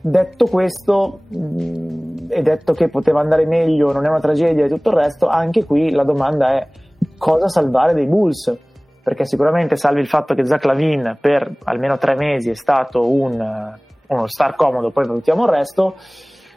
detto questo mh, e detto che poteva andare meglio non è una tragedia e tutto il resto anche qui la domanda è cosa salvare dei Bulls perché sicuramente salvi il fatto che Zach Lavin per almeno tre mesi è stato un, uno star comodo poi valutiamo il resto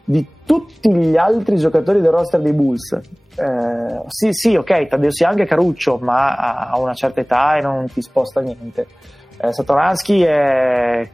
di tutti gli altri giocatori del roster dei Bulls. Eh, sì, sì, ok, Tadeo sia anche Caruccio, ma a una certa età e non ti sposta niente. Eh, Satoransky è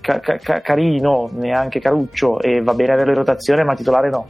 ca- ca- carino, neanche Caruccio, e va bene avere in rotazione, ma titolare no.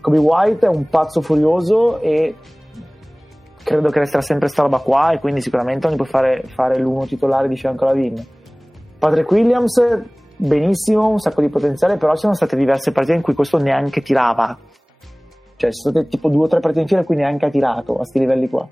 Kobe White è un pazzo furioso e credo che resterà sempre sta roba qua e quindi sicuramente non gli puoi fare, fare l'uno titolare di fianco alla Vin. Patrick Williams benissimo, un sacco di potenziale, però ci sono state diverse partite in cui questo neanche tirava. Cioè, ci sono state tipo due o tre partite in fila in cui neanche ha tirato a questi livelli qua.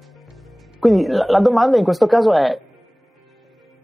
Quindi la, la domanda in questo caso è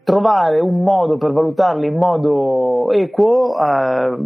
trovare un modo per valutarli in modo equo, eh,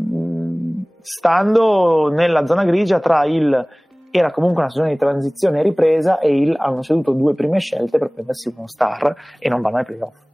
stando nella zona grigia tra il era comunque una stagione di transizione ripresa e il hanno ceduto due prime scelte per prendersi uno star e non vanno ai playoff.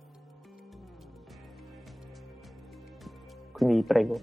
quindi prego.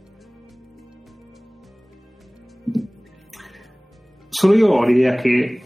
Solo io ho l'idea che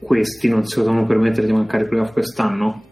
questi non si possono permettere di mancare i playoff quest'anno,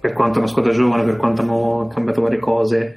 per quanto è una squadra giovane, per quanto hanno cambiato varie cose,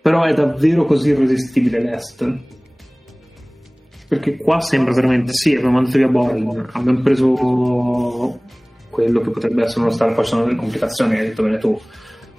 però è davvero così irresistibile l'Est. Perché qua sembra veramente, sì, abbiamo mandato via Borin, abbiamo preso quello che potrebbe essere uno star, poi sono delle complicazioni, hai detto bene tu,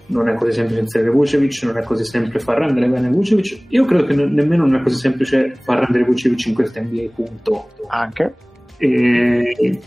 non è così semplice inserire Vucevic, non è così semplice far rendere bene Vucevic. Io credo che n- nemmeno non è così semplice far rendere Vucevic in questa NBA, punto. Anche. E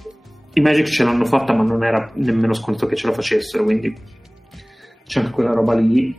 I Magic ce l'hanno fatta, ma non era nemmeno scontato che ce la facessero, quindi c'è anche quella roba lì.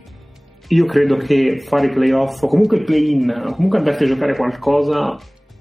Io credo che fare i playoff, o comunque il play-in, o comunque andarti a giocare qualcosa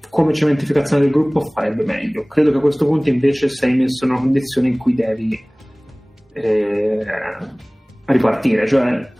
come cementificazione del gruppo farebbe meglio. Credo che a questo punto invece sei messo in una condizione in cui devi eh, ripartire. Cioè,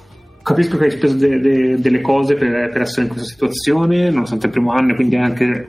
capisco che hai speso de- de- delle cose per, per, essere in questa situazione, nonostante il primo anno, quindi anche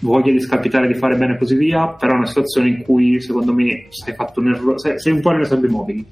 voglia di scapitare, di fare bene e così via, però è una situazione in cui secondo me sei errore, sei, sei un po' nelle sabbie mobili.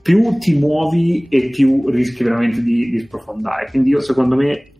Più ti muovi e più rischi veramente di, di sprofondare. Quindi io secondo me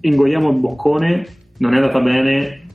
ingoiamo il boccone, non è andata bene,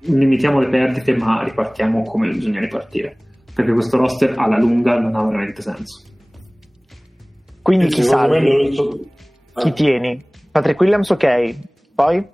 limitiamo le perdite, ma ripartiamo come bisogna ripartire. Perché questo roster alla lunga non ha veramente senso. Quindi chi salvi? So... Ah. Chi tieni? Patrick Williams ok, poi?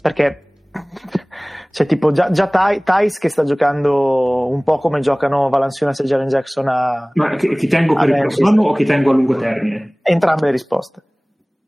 Perché c'è tipo già, già Thais che sta giocando un po' come giocano Valanciunas e Jaren Jackson a... Ma chi, chi tengo per il prossimo anno o chi tengo a lungo termine? Entrambe le risposte.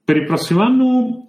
Per il prossimo anno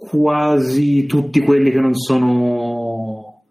quasi tutti quelli che non sono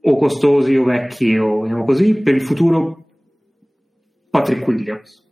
o costosi o vecchi o diciamo così, per il futuro Patrick Williams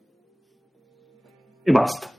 e basta.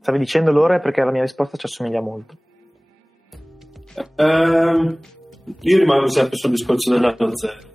Stavi dicendo l'ora perché la mia risposta ci assomiglia molto. Uh, io rimango sempre sul discorso dell'anno zero.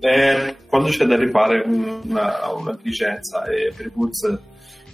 Eh, quando c'è da rifare una, una diligenza e per i Bulls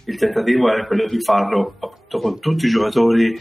il tentativo era quello di farlo appunto con tutti i giocatori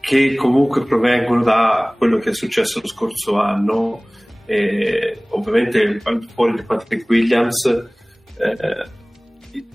che comunque provengono da quello che è successo lo scorso anno. E ovviamente fuori di Patrick Williams eh,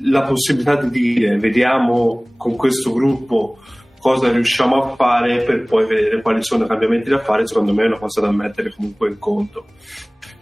la possibilità di dire vediamo con questo gruppo cosa riusciamo a fare per poi vedere quali sono i cambiamenti da fare secondo me è una cosa da mettere comunque in conto.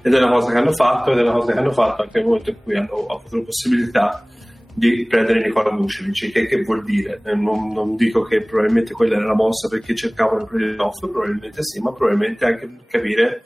Ed è una cosa che hanno fatto ed è una cosa che hanno fatto anche nel momento in cui hanno avuto la possibilità di prendere Nicola Vucevic, che, che vuol dire? Eh, non, non, dico che probabilmente quella era la mossa perché cercavano il playoff, probabilmente sì, ma probabilmente anche per capire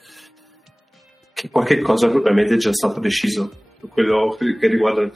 che qualche cosa probabilmente è già stato deciso quello che riguarda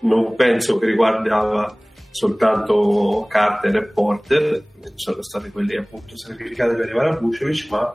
non penso che riguarda soltanto Carter e Porter sono stati quelli appunto sacrificati per arrivare a Vucevic ma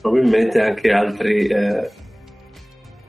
probabilmente anche altri eh,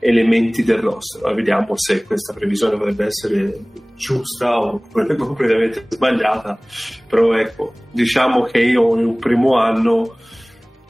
elementi del roster. vediamo se questa previsione potrebbe essere giusta o completamente sbagliata, però ecco, diciamo che io in un primo anno,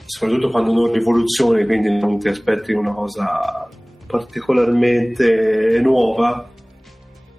soprattutto quando non rivoluzione, quindi non ti aspetti una cosa particolarmente nuova,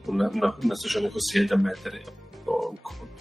una, una, una stagione così è da mettere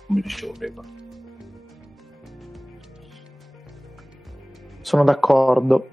come dicevo prima. Sono d'accordo.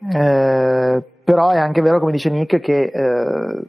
Eh, però è anche vero, come dice Nick, che eh,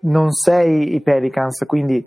non sei i Pelicans, quindi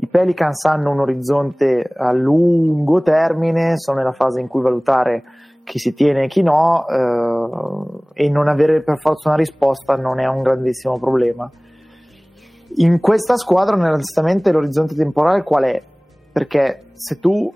i Pelicans hanno un orizzonte a lungo termine, sono nella fase in cui valutare chi si tiene e chi no, eh, e non avere per forza una risposta non è un grandissimo problema. In questa squadra, onestamente, l'orizzonte temporale qual è? Perché se tu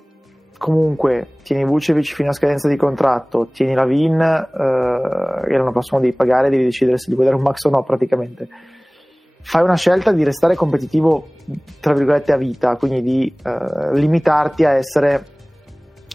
comunque tieni Vucevic fino a scadenza di contratto, tieni la Vin eh, e l'anno prossimo devi pagare, devi decidere se gli vuoi dare un max o no praticamente. Fai una scelta di restare competitivo, tra virgolette, a vita, quindi di eh, limitarti a essere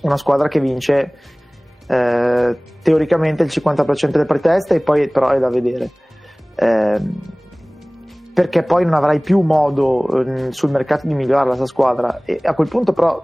una squadra che vince eh, teoricamente il 50% del pretest e poi però è da vedere. Eh, perché poi non avrai più modo eh, sul mercato di migliorare la tua squadra e a quel punto però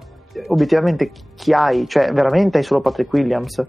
obiettivamente chi hai, cioè veramente hai solo Patrick Williams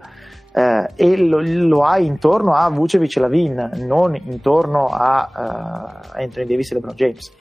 eh, e lo, lo, hai intorno a Vucevic e Lavin, non intorno a uh, Anthony Davis e LeBron James.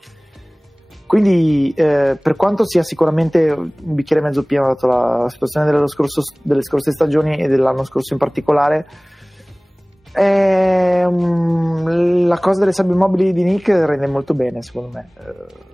Quindi, eh, per quanto sia sicuramente un bicchiere mezzo pieno, dato la situazione delle scorse stagioni e dell'anno scorso in particolare, Um, la cosa delle sabbie mobili di Nick rende molto bene, secondo me.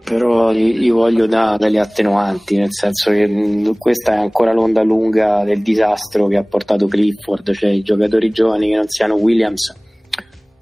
Però io voglio da, delle attenuanti, nel senso che mm, questa è ancora l'onda lunga del disastro che ha portato Clifford, cioè i giocatori giovani che non siano Williams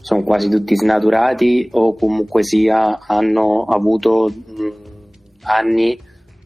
sono quasi tutti snaturati o comunque sia hanno avuto mm, anni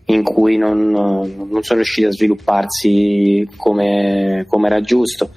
in cui non, non, sono riusciti a svilupparsi come, come era giusto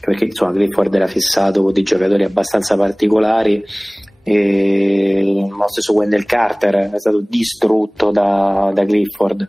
perché insomma Clifford era fissato con dei giocatori abbastanza particolari e lo stesso Wendell Carter è stato distrutto da, da Clifford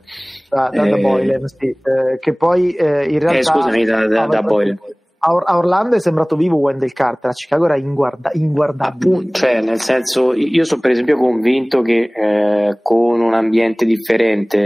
da, da, eh, da Boylan sì. eh, che poi eh, in realtà eh, scusami da, da, da Boylan a, Orlando è sembrato vivo Wendell Carter, a Chicago era inguarda- inguardabile. Cioè, nel senso, io sono per esempio convinto che eh, con un ambiente differente,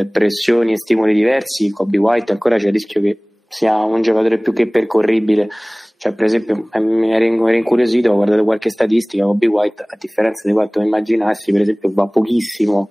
eh, pressioni e stimoli diversi, Kobe White ancora c'è il rischio che sia un giocatore più che percorribile. Cioè, per esempio, mi ero incuriosito, ho guardato qualche statistica, Bobby White, a differenza di quanto immaginassi, per esempio, va pochissimo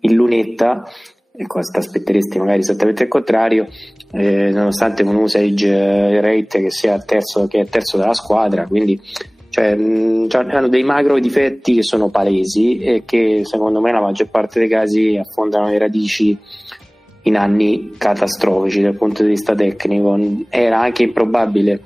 in lunetta, e cosa ti aspetteresti magari esattamente il contrario, eh, nonostante un usage eh, rate che sia terzo, che è terzo della squadra, quindi cioè, mh, cioè, hanno dei macro difetti che sono palesi e che secondo me nella maggior parte dei casi affondano le radici in anni catastrofici dal punto di vista tecnico. Era anche improbabile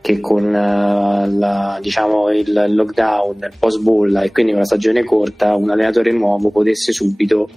che con uh, la, diciamo, il lockdown, il post bolla e quindi la stagione corta un allenatore nuovo potesse subito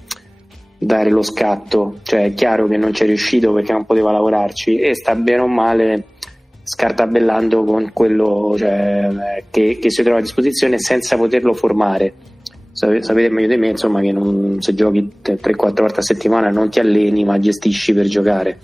dare lo scatto. Cioè è chiaro che non c'è riuscito perché non poteva lavorarci e sta bene o male scartabellando con quello cioè, che, che si trova a disposizione senza poterlo formare sapete meglio di me insomma che non, se giochi 3-4 volte a settimana non ti alleni ma gestisci per giocare.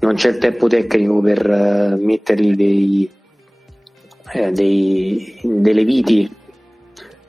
Non c'è il tempo tecnico per uh, mettergli dei, eh, dei, delle viti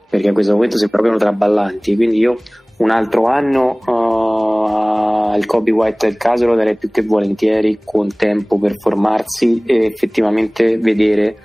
perché a questo momento si proprio traballanti. Quindi io un altro anno uh, al Kobe White del caso lo darei più che volentieri con tempo per formarsi e effettivamente vedere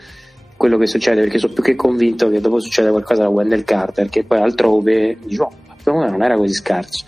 quello che succede perché sono più che convinto che dopo succeda qualcosa da Wendell Carter che poi altrove dice oh, ma non era così scarso.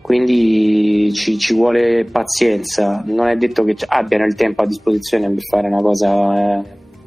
Quindi ci, ci, vuole pazienza. Non è detto che abbiano il tempo a disposizione per fare una cosa eh,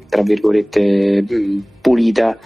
tra virgolette mm, pulita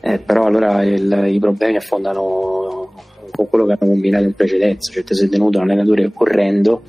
eh, però allora il, i problemi affondano con quello che hanno combinato in precedenza. Cioè ti sei tenuto un allenatore orrendo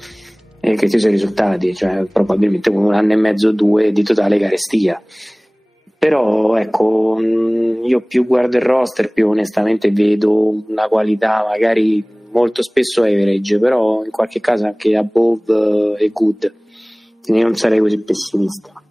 e che ti sono risultati cioè probabilmente un anno e mezzo o due di totale carestia però ecco, mm, io più guardo il roster, più onestamente vedo una qualità magari molto spesso average, però in qualche caso anche above e good, quindi non sarei così pessimista.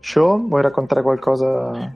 Show, vuoi raccontare qualcosa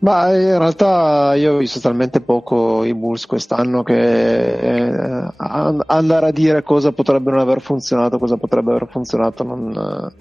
ma in realtà io ho visto talmente poco i Bulls quest'anno che eh, andare a dire cosa potrebbe non aver funzionato, cosa potrebbe aver funzionato, non,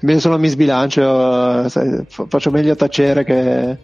eh, mi sbilancio, eh, faccio meglio tacere che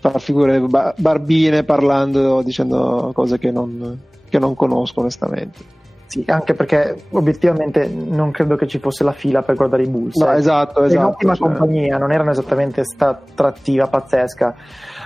far figure barbine parlando, dicendo cose che non, che non conosco onestamente. Sì, anche perché obiettivamente non credo che ci fosse la fila per guardare i Bulls. No, esatto, esatto. È un'ottima cioè... compagnia, non erano esattamente sta attrattiva pazzesca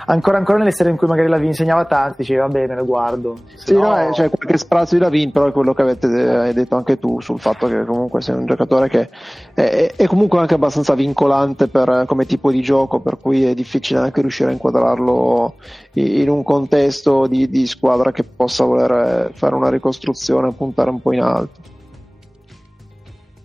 ancora ancora nelle serie in cui magari la V insegnava tanto, dicevi va bene, lo guardo. sì, no... no, eh, c'è qualche sprazzo di Lavin, però è quello che avete hai detto anche tu sul fatto che comunque sei un giocatore che è, è comunque anche abbastanza vincolante per, come tipo di gioco, per cui è difficile anche riuscire a inquadrarlo in un contesto di, di squadra che possa voler fare una ricostruzione e puntare un po' in alto.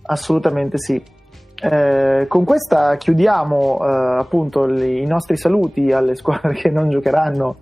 Assolutamente sì. Eh, con questa chiudiamo eh, appunto li, i nostri saluti alle squadre che non giocheranno.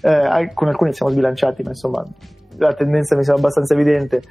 Eh, con alcuni siamo sbilanciati, ma insomma la tendenza mi sembra abbastanza evidente.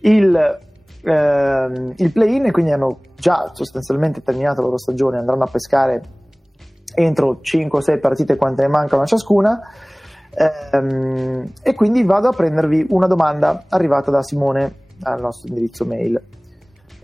Il, ehm, il play-in, quindi hanno già sostanzialmente terminato la loro stagione, andranno a pescare entro 5-6 partite quante ne mancano a ciascuna. Ehm, e quindi vado a prendervi una domanda arrivata da Simone al nostro indirizzo mail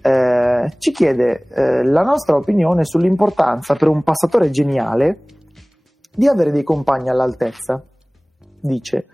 eh, ci chiede eh, la nostra opinione sull'importanza per un passatore geniale di avere dei compagni all'altezza. Dice: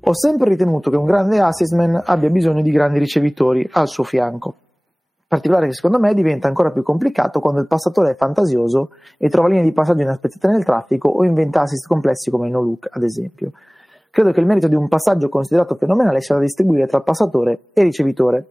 Ho sempre ritenuto che un grande assistman abbia bisogno di grandi ricevitori al suo fianco. Particolare che secondo me diventa ancora più complicato quando il passatore è fantasioso e trova linee di passaggio inaspettate nel traffico o inventa assist complessi come no look, ad esempio. Credo che il merito di un passaggio considerato fenomenale sia da distribuire tra passatore e ricevitore,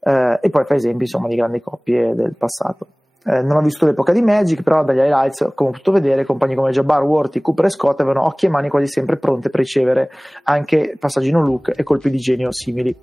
eh, e poi fa esempi insomma, di grandi coppie del passato. Eh, non ho visto l'epoca di Magic, però dagli highlights, come ho potuto vedere, compagni come Jabbar, Worthy, Cooper e Scott avevano occhi e mani quasi sempre pronte per ricevere anche passaggi no look e colpi di genio simili.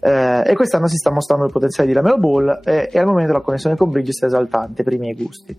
Eh, e quest'anno si sta mostrando il potenziale di Lamelo Ball e, e al momento la connessione con Bridges è esaltante per i miei gusti.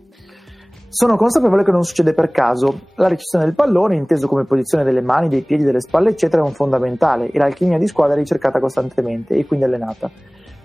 Sono consapevole che non succede per caso. La ricezione del pallone, inteso come posizione delle mani, dei piedi, delle spalle, eccetera, è un fondamentale e l'alchimia di squadra è ricercata costantemente e quindi allenata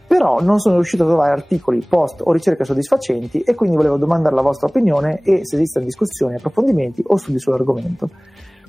però non sono riuscito a trovare articoli, post o ricerche soddisfacenti e quindi volevo domandare la vostra opinione e se esistono discussioni, approfondimenti o studi sull'argomento.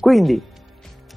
Quindi,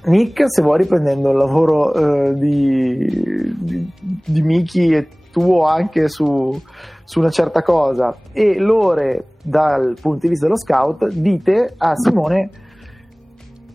Nick, se vuoi riprendendo il lavoro eh, di, di, di Miki e tuo anche su, su, una certa cosa e Lore dal punto di vista dello scout, dite a Simone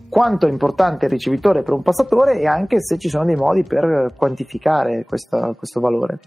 quanto è importante il ricevitore per un passatore e anche se ci sono dei modi per quantificare questa, questo valore.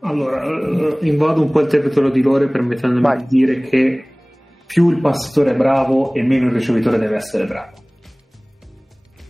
Allora, eh, invado un po' il territorio di Lore permettendomi Vai. di dire che più il passatore è bravo e meno il ricevitore deve essere bravo.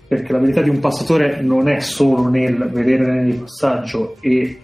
Perché l'abilità di un passatore non è solo nel vedere nel passaggio e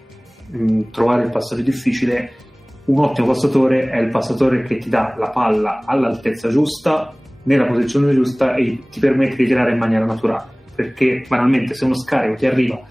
mh, mm, trovare il passaggio difficile. Un ottimo passatore è il passatore che ti dà la palla all'altezza giusta, nella posizione giusta e ti permette di tirare in maniera naturale. Perché banalmente se uno scarico ti arriva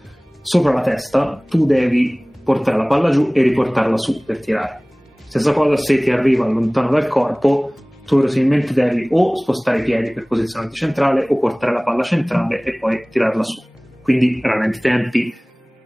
sopra la testa, tu devi portare la palla giù e riportarla su per tirare. Stessa cosa se ti arriva lontano dal corpo, tu verosimilmente devi o spostare i piedi per posizionarti centrale o portare la palla centrale e poi tirarla su. Quindi rallenti tempi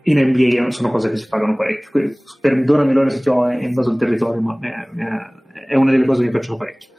in NBA sono cose che si pagano parecchio. Perdonami Lore se ti ho invaso il territorio, ma è una delle cose che mi piacciono parecchio.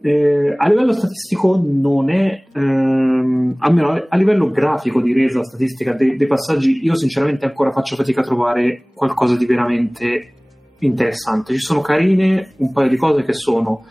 Eh, a livello statistico non è, ehm, almeno a livello grafico di resa statistica dei, dei, passaggi, io sinceramente ancora faccio fatica a trovare qualcosa di veramente interessante. Ci sono carine un paio di cose che sono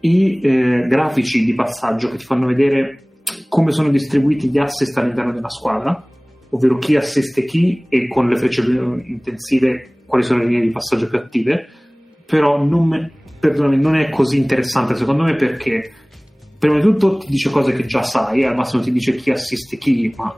i eh, grafici di passaggio che ti fanno vedere come sono distribuiti gli assist all'interno della squadra, ovvero chi assiste chi e con le frecce più intensive quali sono le linee di passaggio più attive, però non, me, perdonami, non è così interessante secondo me perché prima di tutto ti dice cose che già sai, al massimo ti dice chi assiste chi, ma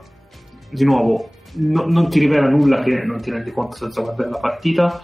di nuovo no, non ti rivela nulla che non ti rendi conto senza guardare la partita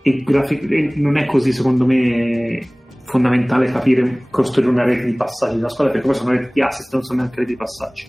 e, grafic- e non è così secondo me fondamentale capire costruire una rete di passaggi della squadra perché poi sono reti di assist non sono neanche reti di passaggi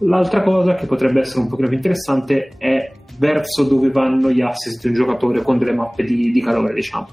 l'altra cosa che potrebbe essere un pochino più interessante è verso dove vanno gli assist di un giocatore con delle mappe di, di calore, diciamo.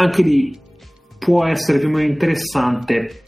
Anche lì può essere più o meno interessante,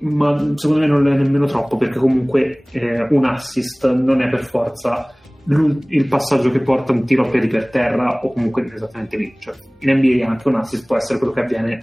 ma secondo me non è nemmeno troppo, perché comunque eh, un assist non è per forza il passaggio che porta un tiro a piedi per terra o comunque esattamente lì. Cioè, in NBA anche un assist può essere quello che avviene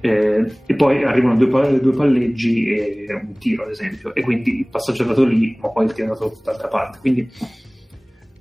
eh, e poi arrivano due, due, palleggi e un tiro ad esempio e quindi il passaggio è andato lì ma poi il tiro è andato da tutt'altra parte quindi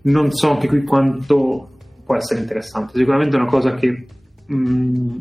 non so anche qui quanto può essere interessante sicuramente è una cosa che mm,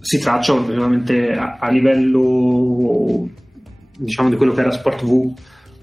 si traccia ovviamente a, a, livello diciamo di quello che era Sport V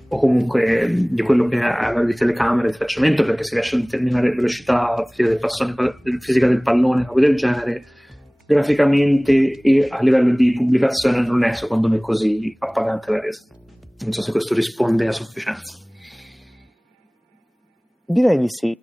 o comunque di quello che aveva di telecamere, di tracciamento perché si riesce a determinare velocità fisica del, passone, fisica del pallone, roba del genere graficamente e a livello di pubblicazione non è secondo me così appagante la resa. Non so se questo risponde a sufficienza. Direi di sì.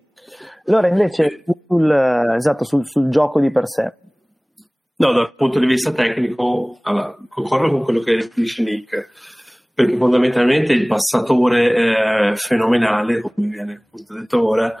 Allora invece sul, esatto, sul, sul gioco di per sé. No, dal punto di vista tecnico, allora, concordo con quello che dice Nick, perché fondamentalmente il passatore eh, fenomenale, come viene appunto detto ora,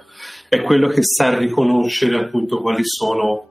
è quello che sa riconoscere appunto quali sono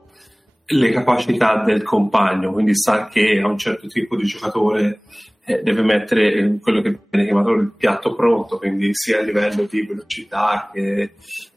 le capacità del compagno, quindi sa che a un certo tipo di giocatore eh, deve mettere quello che viene chiamato il piatto pronto, quindi sia a livello di velocità che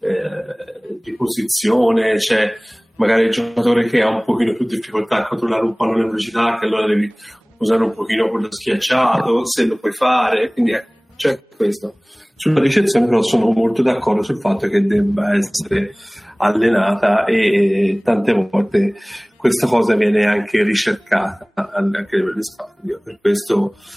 eh, di posizione, c'è magari il giocatore che ha un pochino più difficoltà a controllare un pallone a velocità, che allora devi usare un pochino quello schiacciato, se lo puoi fare, quindi ecco, c'è questo. Sulla ricezione però sono molto d'accordo sul fatto che debba essere allenata e tante volte questa cosa viene anche ricercata anche a livello di spazio. Per questo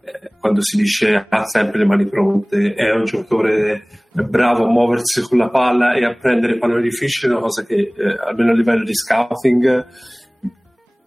eh, quando si dice ha sempre le mani pronte, è un giocatore bravo a muoversi con la palla e a prendere palloni difficili, è una cosa che eh, almeno a livello di scouting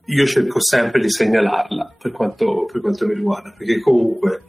io cerco sempre di segnalarla per quanto, per quanto mi riguarda, perché comunque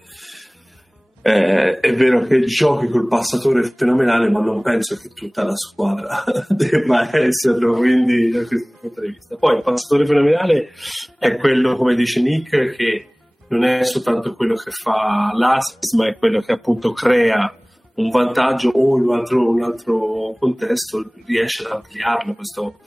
eh, è vero che giochi col passatore fenomenale, ma non penso che tutta la squadra debba esserlo, quindi da questo punto di vista. Poi il passatore fenomenale è quello, come dice Nick, che non è soltanto quello che fa l'assist, ma è quello che appunto crea un vantaggio o in un altro, un altro contesto riesce ad ampliarlo questo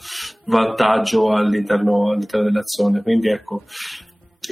vantaggio all'interno, all'interno dell'azione. Quindi ecco,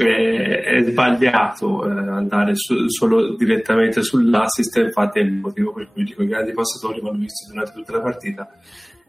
è sbagliato eh, andare su, solo direttamente sull'assist, infatti è il motivo per cui dico i grandi passatori vanno visti durante tutta la partita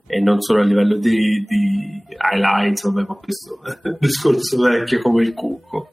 e non solo a livello di, di highlights, vabbè, ma questo discorso vecchio come il cucco.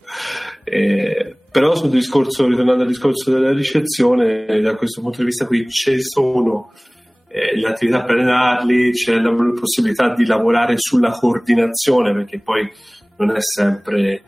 Eh, però sul discorso, ritornando al discorso della ricezione, da questo punto di vista qui ci sono eh, le attività per allenarli, c'è la possibilità di lavorare sulla coordinazione, perché poi non è sempre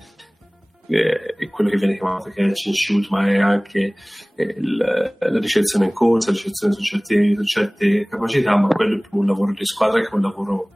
è quello che viene chiamato catch and shoot, ma è anche eh, la, la ricezione in corsa, la ricezione su, certi, su, certe capacità, ma quello è più un lavoro di squadra che un lavoro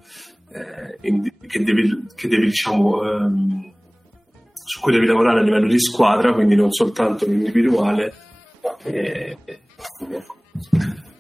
eh, in, che devi, che devi diciamo, um, su cui devi lavorare a livello di squadra, quindi non soltanto l'individuale. Eh,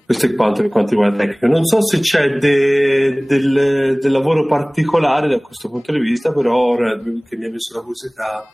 questo è quanto per quanto riguarda tecnico. Non so se c'è de, del, del, lavoro particolare da questo punto di vista, però ora che mi ha messo la curiosità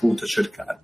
appunto cercare.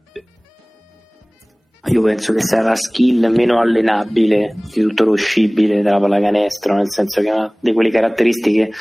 Io penso che sia la skill meno allenabile di tutto lo scibile della pallacanestro, nel senso che ha di quelle caratteristiche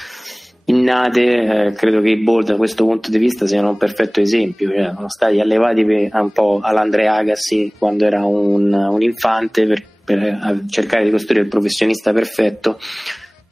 innate, eh, credo che i ball da questo punto di vista siano un perfetto esempio, cioè, sono stati allevati per, un po' all'Andrea Agassi quando era un, un infante per, per eh, cercare di costruire il professionista perfetto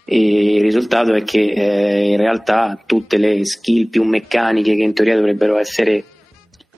e il risultato è che eh, in realtà tutte le skill più meccaniche che in teoria dovrebbero essere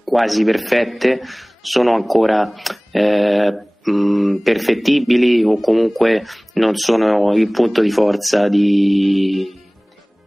quasi perfette sono ancora eh, mh, perfettibili o comunque non sono il punto di forza di,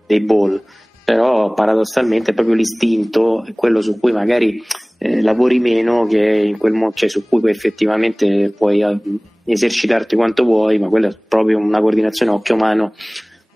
dei ball. Però paradossalmente è proprio l'istinto quello su cui magari eh, lavori meno che in quel mo- cioè su cui poi effettivamente puoi uh, esercitarti quanto vuoi ma quella è proprio una coordinazione occhio-mano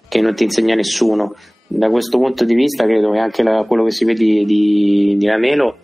che non ti insegna nessuno. Da questo punto di vista credo che anche la, quello che si vede di, di, di Lamelo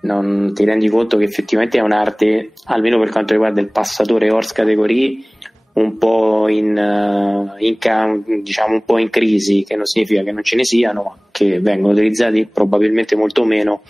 non ti rendi conto che effettivamente è un'arte, almeno per quanto riguarda il passatore horse categorie, un po' in, uh, in, diciamo un po' in crisi, che non significa che non ce ne siano, ma che vengono utilizzati probabilmente molto meno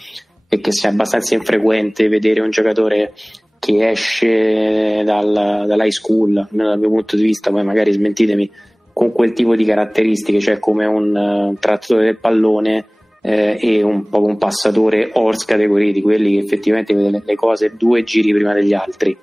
e che sia abbastanza infrequente vedere un giocatore che esce dal, dall'high school, almeno dal mio punto di vista, poi magari smentitemi, con quel tipo di caratteristiche, cioè come un, un trattore del pallone eh, e un po' un passatore horse categoria di quelli che effettivamente vede le cose due giri prima degli altri.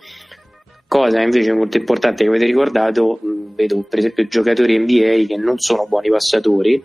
Cosa invece molto importante che avete ricordato, vedo per esempio giocatori NBA che non sono buoni passatori,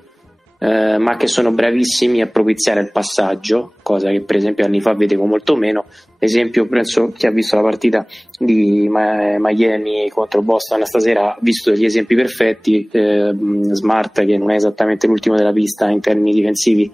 eh, ma che sono bravissimi a propiziare il passaggio, cosa che per esempio anni fa vedevo molto meno. Esempio, penso chi ha visto la partita di Miami contro Boston stasera ha visto degli esempi perfetti. Eh, Smart, che non è esattamente l'ultimo della pista in termini difensivi,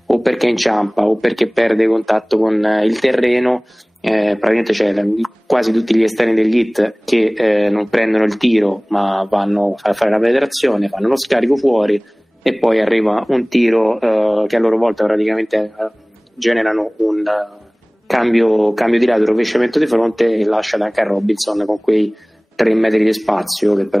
o perché inciampa o perché perde contatto con eh, il terreno. Eh, praticamente c'è quasi tutti gli esterni degli hit che eh, non prendono il tiro ma vanno a fare la penetrazione, fanno lo scarico fuori e poi arriva un tiro uh, che a loro volta praticamente uh, generano un uh, cambio, cambio, di lato, rovesciamento di fronte e lascia anche a Robinson con quei 3 metri di spazio che per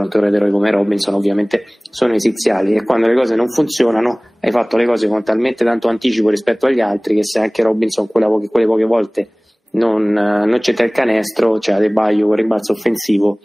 un tornatore come Robinson ovviamente sono esiziali. E quando le cose non funzionano hai fatto le cose con talmente tanto anticipo rispetto agli altri che se anche Robinson poche, quelle poche volte non, non c'è il canestro c'è Adebayo con rimbalzo offensivo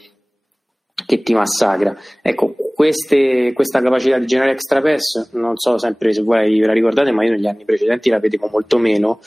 che ti massacra. Ecco, queste, questa capacità di generare extra pass, non so sempre se voi ve la ricordate, ma io negli anni precedenti la vedevo molto meno.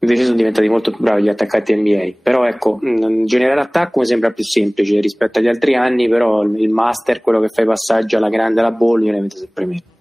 Invece sono diventati molto bravi gli attaccanti NBA. Però ecco, generare attacco mi sembra più semplice rispetto agli altri anni, però il master, quello che fa i passaggi alla grande alla bolla, io ne vedo sempre meno.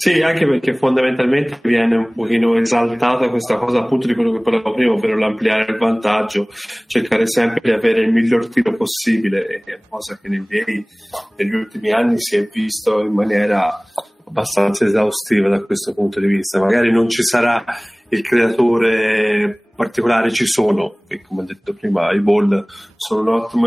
Sì, anche perché fondamentalmente viene un pochino esaltata questa cosa appunto di quello che parlavo prima, ovvero l'ampliare il vantaggio, cercare sempre di avere il miglior tiro possibile, cosa che NBA negli ultimi anni si è visto in maniera abbastanza esaustiva da questo punto di vista. Magari non ci sarà il creatore particolare, ci sono, e come ho detto prima, i ball sono un ottimo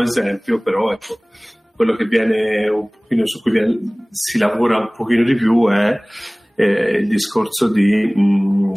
esempio, però ecco quello che viene un pochino su cui viene, si lavora un pochino di più è, è il discorso di mh, mm,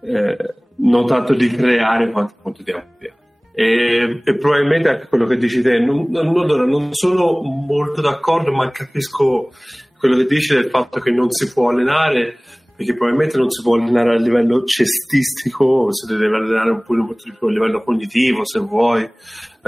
eh, non tanto di creare quanto appunto di ampliare. E, e, probabilmente anche quello che dici te, non, non, non, sono molto d'accordo, ma capisco quello che dici del fatto che non si può allenare perché probabilmente non si può allenare a livello cestistico, si deve allenare un po' a livello cognitivo, se vuoi,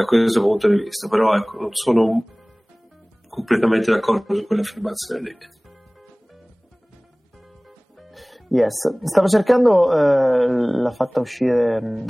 da questo punto di vista. Però ecco, non sono completamente d'accordo su quell'affermazione lì. Yes, stavo cercando, eh, l'ha fatta uscire mh, mm,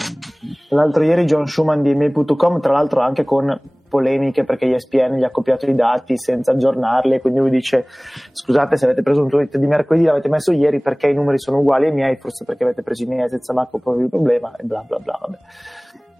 l'altro ieri John Schumann di email.com, tra l'altro anche con polemiche perché ESPN gli ha copiato i dati senza aggiornarli, quindi lui dice scusate se avete preso un tweet di mercoledì l'avete messo ieri perché i numeri sono uguali ai miei, forse perché avete preso i miei senza Marco proprio il problema e bla bla bla. Vabbè.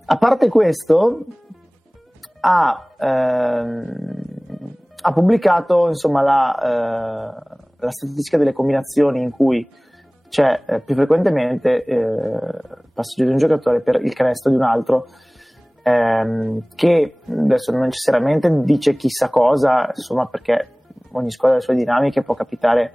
A parte questo, ha, ehm, ha pubblicato insomma la, eh, la statistica delle combinazioni in cui c'è eh, più frequentemente eh, passaggio di un giocatore per il canestro di un altro ehm, che adesso non necessariamente dice chissà cosa insomma perché ogni squadra ha le sue dinamiche può capitare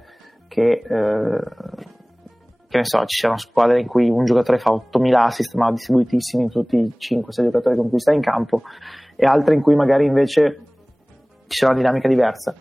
che eh, che ne so, ci siano squadre in cui un giocatore fa 8000 assist ma distribuitissimi in tutti i 5-6 giocatori con cui sta in campo e altre in cui magari invece ci sia una dinamica diversa.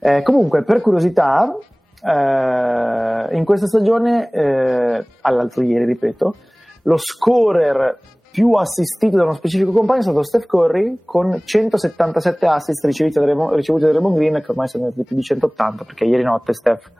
Eh, comunque, per curiosità, eh, in questa stagione, eh, all'altro ieri, ripeto, lo scorer più assistito da uno specifico compagno è stato Steph Curry con 177 assist ricevuti da Raymond Green, che ormai sono di più di 180, perché ieri notte Steph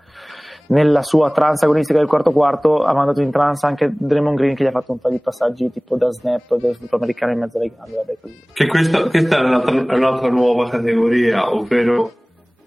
nella sua trans agonistica del quarto quarto ha mandato in trans anche Draymond Green che gli ha fatto un paio di passaggi tipo da snap del football americano in mezzo alle gambe che questa, questa è, un'altra, è, un'altra, nuova categoria ovvero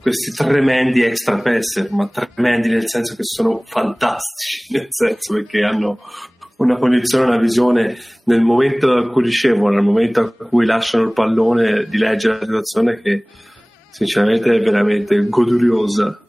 questi tremendi extra passer ma tremendi nel senso che sono fantastici nel senso perché hanno una cognizione, una visione nel momento in cui ricevono, nel momento in cui lasciano il pallone di leggere la situazione che sinceramente è veramente goduriosa.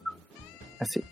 Eh sì.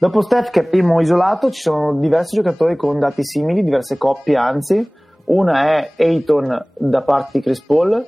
Dopo Steph, che è primo isolato, ci sono diversi giocatori con dati simili, diverse coppie anzi. Una è Ayton da parte di Chris Paul,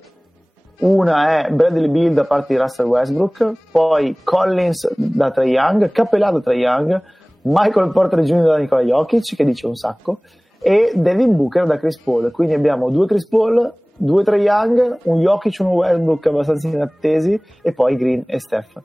una è Bradley Bill da parte di Russell Westbrook, poi Collins da Trae Young, Capellà da Trae Young, Michael Porter Jr. da Nikola Jokic, che dice un sacco, e Devin Booker da Chris Paul. Quindi abbiamo due Chris Paul, due Trae Young, un Jokic, uno Westbrook abbastanza inattesi, e poi Green e Steph.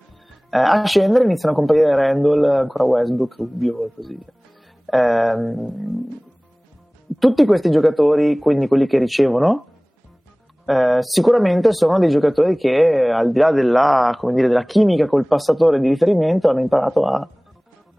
Eh, a scendere iniziano a comparire Randall, ancora Westbrook, Rubio e così via. Eh, tutti questi giocatori, quindi quelli che ricevono, eh, sicuramente sono dei giocatori che al di là della, dire, della, chimica col passatore di riferimento hanno imparato a,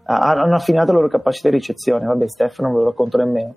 a, hanno affinato le loro capacità di ricezione. Vabbè, Steph non ve lo racconto nemmeno.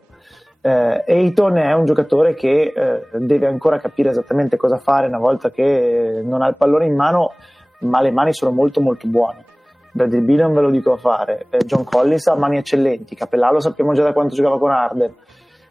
Eh, Eiton è un giocatore che eh, deve ancora capire esattamente cosa fare una volta che non ha il pallone in mano, ma le mani sono molto molto buone. Bradley Bill non ve lo dico a fare, eh, John Collins ha mani eccellenti, Capellà lo sappiamo già da quanto giocava con Arden.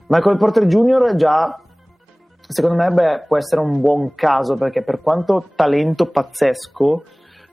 Michael Porter Jr. già secondo me beh, può essere un buon caso perché per quanto talento pazzesco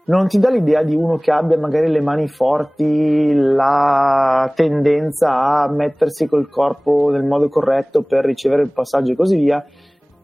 non ti dà l'idea di uno che abbia magari le mani forti, la tendenza a mettersi col corpo nel modo corretto per ricevere il passaggio e così via.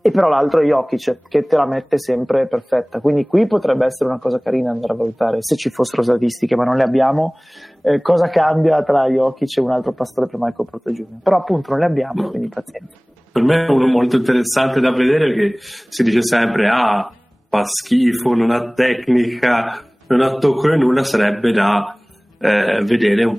E però l'altro è Jokic che te la mette sempre perfetta. Quindi qui potrebbe essere una cosa carina andare a valutare se ci fossero statistiche, ma non le abbiamo. Eh, cosa cambia tra Jokic e un altro pastore per Michael Porter Jr. Però appunto non le abbiamo, quindi pazienza. Per me è uno molto interessante da vedere che si dice sempre ah fa schifo, non ha tecnica, non ha tocco né nulla, sarebbe da eh, vedere un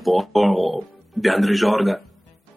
po' di Andre Jordan.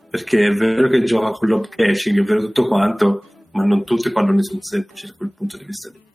Perché è vero che gioca con l'op catching, è vero tutto quanto, ma non tutti i palloni sono semplici da quel punto di vista lì.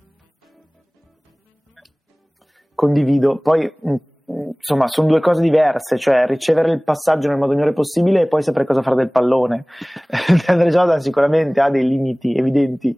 Condivido. Poi insomma, sono due cose diverse, cioè ricevere il passaggio nel modo migliore possibile e poi sapere cosa fare del pallone. Andre Jordan sicuramente ha dei limiti evidenti.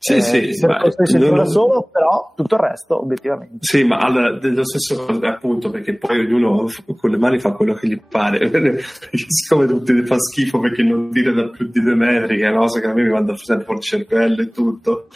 Sì, eh, sì, questo non... solo, però tutto il resto, obiettivamente. Sì, ma allora, dello stesso appunto, perché poi ognuno con le mani fa quello che gli pare. Siccome tutti fa schifo perché non tira da più di due metri, che è una cosa che a me mi manda sempre fuori il cervello e tutto.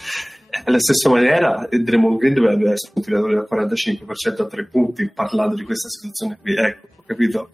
Alla stessa maniera, Draymond Green dovrebbe essere un tiratore da 45% a tre punti, parlando di questa situazione qui. Ecco, ho capito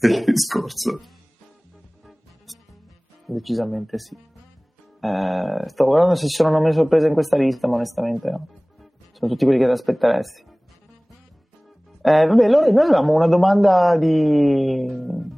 il discorso. Decisamente sì. Eh, sto guardando se ci sono nomi sorprese in questa lista, ma onestamente no. Sono tutti quelli che ti aspetteresti. Eh, vabbè, allora noi avevamo una domanda di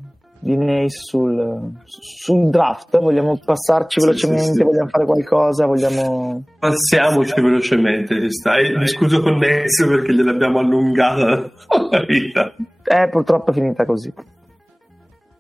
di Nace sul, sul, draft. Vogliamo passarci sì, velocemente? Sì, sì. Vogliamo fare qualcosa? Vogliamo... Passiamoci velocemente. Stai. Mi scuso con Nace perché gliel'abbiamo allungata la vita. Eh, purtroppo è finita così.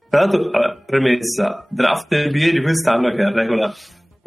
Tra l'altro, premessa, draft NBA di quest'anno che a regola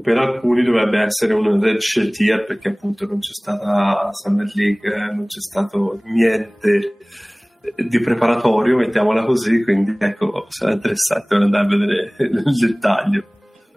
per alcuni dovrebbe essere un red tier perché appunto non c'è stata Summer League, eh, non c'è stato niente di preparatorio, mettiamola così, quindi ecco, sarà interessante andare a vedere il dettaglio,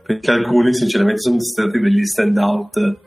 perché alcuni sinceramente sono stati degli stand out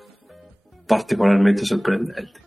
particolarmente sorprendenti.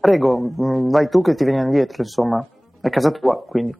Prego, mm, vai tu che ti vieni indietro, insomma, è casa tua, quindi.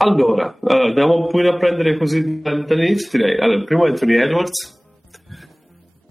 Allora, allora andiamo po' a prendere così dall'inizio, direi. Allora, primo Anthony Edwards,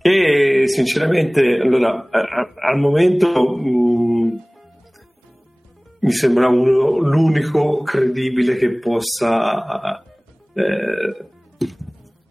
che sinceramente, allora, al momento mh, mm, mi sembra uno, l'unico credibile che possa eh,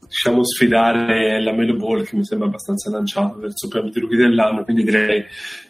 diciamo sfidare la Melo Ball che mi sembra abbastanza lanciato verso il premio di rookie dell'anno quindi direi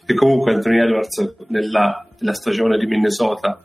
che comunque Anthony Edwards nella, nella stagione di Minnesota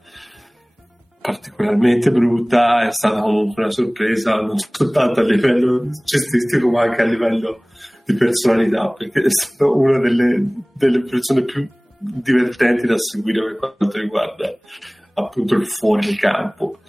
particolarmente brutta è stata comunque una sorpresa non soltanto a livello cestistico ma anche a livello di personalità perché è stato una delle, delle persone più divertenti da seguire per quanto riguarda appunto il fuori campo.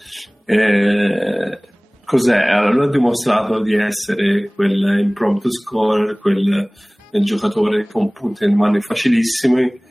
Eh, cos'è? Allora ha dimostrato di essere quel impromptu scorer, quel, giocatore con punti nelle mani facilissimi.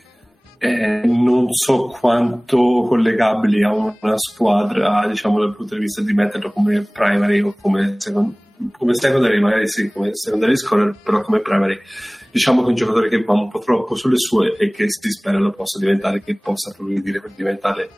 Eh, non so quanto collegabili a una squadra, diciamo dal punto di vista di metterlo come primary o come, second, come secondary, magari sì, come secondary scorer, però come primary diciamo che è un giocatore che va un po' troppo sulle sue e che si spera lo possa diventare, che possa progredire per diventare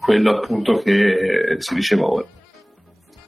quello appunto che si diceva ora.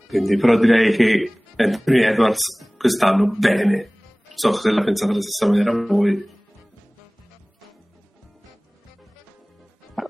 Quindi, però direi che Anthony Edwards quest'anno bene. Non so se la pensate alla stessa maniera voi.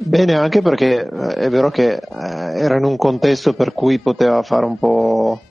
Bene anche perché eh, è vero che eh, era in un contesto per cui poteva fare un po'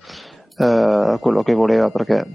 eh, quello che voleva perché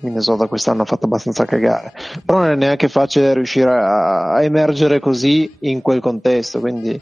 Minnesota quest'anno ha fatto abbastanza cagare, però non è neanche facile riuscire a, a emergere così in quel contesto, quindi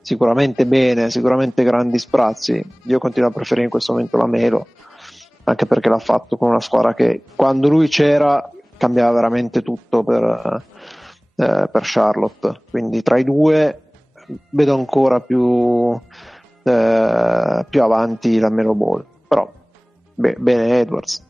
sicuramente bene, sicuramente grandi sprazzi. Io continuo a preferire in questo momento la Melo, anche perché l'ha fatto con una squadra che quando lui c'era cambiava veramente tutto per, eh, per Charlotte. Quindi tra i due vedo ancora più eh, più avanti la Melo Ball. Però beh, bene Edwards.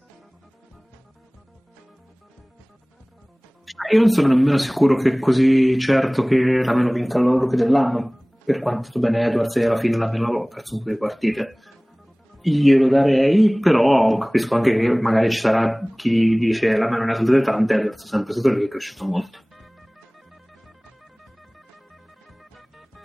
Io non sono nemmeno sicuro che è così certo che la Melo vinca il rookie dell'anno, per quanto bene Edwards e alla fine la Melo ha perso un po' di partite. Glielo darei, però capisco anche che magari ci sarà chi dice la Melo ne ha saltate tante, è sempre stato lì, è cresciuto molto.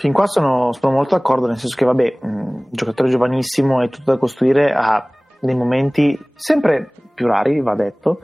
Fin qua sono, sono molto d'accordo, nel senso che, vabbè, un giocatore giovanissimo e tutto da costruire ha dei momenti sempre più rari, va detto,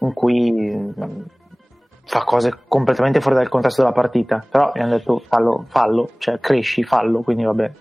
in cui mh, fa cose completamente fuori dal contesto della partita. Però mi hanno detto fallo, fallo, cioè cresci, fallo, quindi vabbè.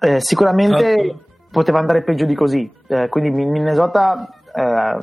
Eh, sicuramente poteva andare peggio di così. Eh, quindi Minnesota eh,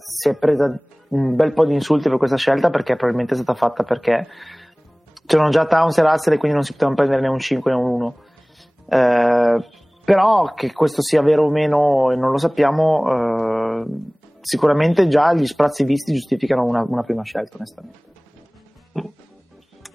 si è presa un bel po' di insulti per questa scelta perché probabilmente è stata fatta perché c'erano già Towns e Russell e quindi non si potevano prendere né un 5 né un 1 eh, però che questo sia vero o meno non lo sappiamo eh, sicuramente già gli sprazzi visti giustificano una, una prima scelta onestamente.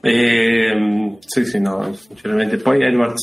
E, sì sì no sinceramente. Poi Edwards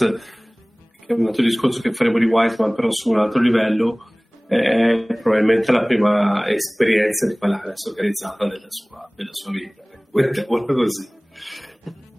che è un altro discorso che faremo di Wiseman però su un altro livello è probabilmente la prima esperienza di pallacanestro organizzata della sua, della sua vita. Mettiamola così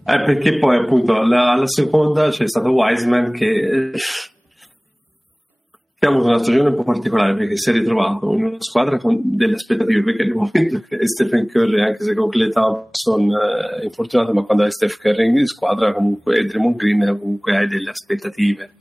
eh, perché poi appunto alla, alla seconda c'è stato Wiseman che, che ha avuto una stagione un po' particolare perché si è ritrovato in una squadra con delle aspettative perché nel momento che Stephen Curry anche se con Clay Thompson eh, è infortunato ma quando hai Stephen Curry in squadra comunque e Draymond Green comunque hai delle aspettative.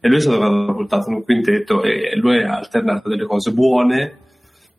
E lui è stato portato in un quintetto e lui ha alternato delle cose buone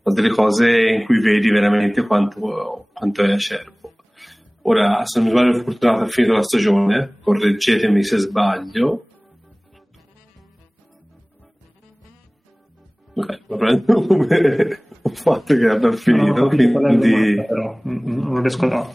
a delle cose in cui vedi veramente quanto, quanto è acerbo Ora, se non mi sbaglio, fortunato ha finito la stagione, correggetemi se sbaglio. Ok, lo prendo come il fatto che abbia finito, no, quindi... Domanda, però, non riesco a...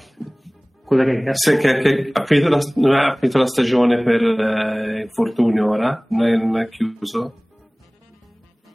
Cosa che, Se, che, che ha, finito la, non ha finito la stagione per eh, infortunio ora? Non è, non è chiuso?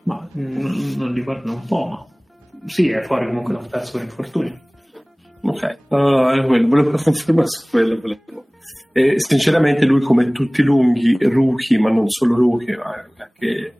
Ma non, non li guardo un po', ma sì, è fuori comunque da un pezzo per infortunio. Ok, uh, quello, volevo confermare su quello. Volevo. E, sinceramente lui come tutti i lunghi, rookie, ma non solo rookie, ma anche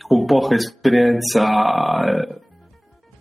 con poca esperienza, eh,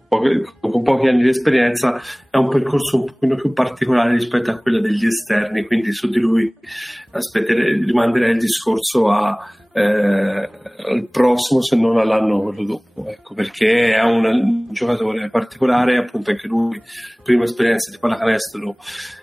con pochi anni di esperienza, è un percorso un pochino più particolare rispetto a quello degli esterni, quindi su di lui rimanderei il discorso a eh, al prossimo se non all'anno dopo ecco, perché è un giocatore particolare appunto anche lui prima esperienza di pallacanestro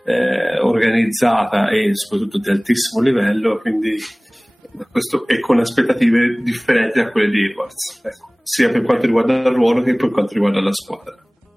eh, organizzata e soprattutto di altissimo livello quindi questo, e con aspettative differenti da quelle di Edwards ecco, sia per quanto riguarda il ruolo che per quanto riguarda la squadra.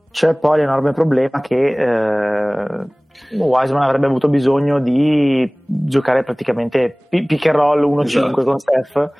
C'è poi l'enorme problema che eh, Wiseman avrebbe avuto bisogno di giocare praticamente pick and roll 1-5 esatto. con Steph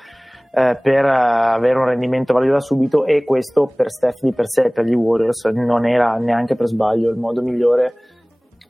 eh, per avere un rendimento valido da subito e questo per Steph di per sé, per gli Warriors, non era neanche per sbaglio il modo migliore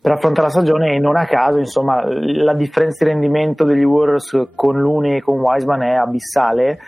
per affrontare la stagione e non a caso insomma la differenza di rendimento degli Warriors con Looney e con Wiseman è abissale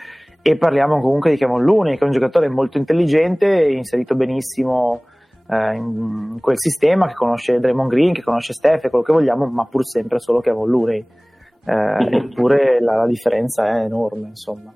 e parliamo comunque di Kevin Looney che è un giocatore molto intelligente inserito benissimo eh, in quel sistema, che conosce Draymond Green, che conosce Steph e quello che vogliamo, ma pur sempre solo che Kevin Looney. Eh, eppure la, la, differenza è enorme, insomma.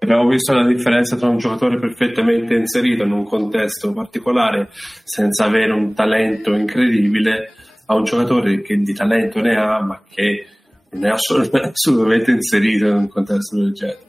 Abbiamo visto la differenza tra un giocatore perfettamente inserito in un contesto particolare senza avere un talento incredibile a un giocatore che di talento ne ha ma che non è assolutamente inserito in un contesto del genere.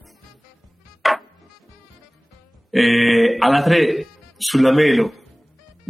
E alla 3 sulla Melo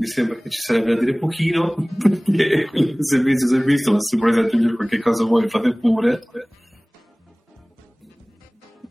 mi sembra che ci sarebbe da dire pochino perché quello che si è visto ma se volete aggiungere qualche cosa voi fate pure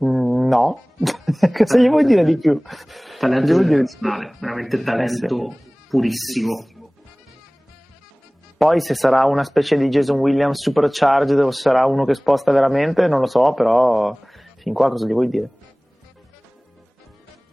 mm, no cosa gli vuoi dire di più? talento generazionale veramente talento sì. purissimo poi se sarà una specie di Jason Williams supercharged o sarà uno che sposta veramente non lo so però fin qua cosa gli vuoi dire?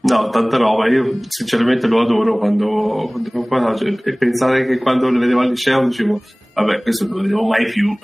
No, tanta roba. Io sinceramente lo adoro quando, quando, quando e pensare che quando lo vedevo al liceo dicevo, vabbè, questo non lo vedevo mai più.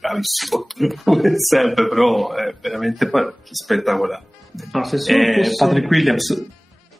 Bravissimo, come sempre, però è veramente spettacolare. No, se eh, posso... Patrick Williams.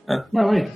Eh? Vai, vai.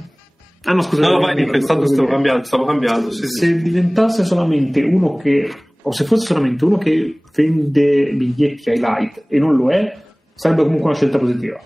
Ah no, scusa. No, vai, intanto stavo cambiando, stavo cambiando. Sì, se sì. diventasse solamente uno che o se fosse solamente uno che vende biglietti highlight e non lo è, sarebbe comunque una scelta positiva.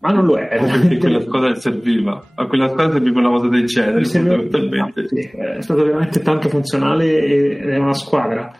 Ma non lo è. Perché quella squadra serviva. A quella squadra serviva una cosa del genere. Fondamentalmente. Sì, è stato veramente tanto funzionale ed è una squadra.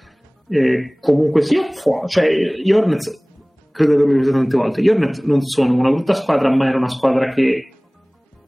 E comunque sia fuori. Cioè, gli Hornets, credo che averlo detto tante volte, gli Hornets non sono una brutta squadra, ma era una squadra che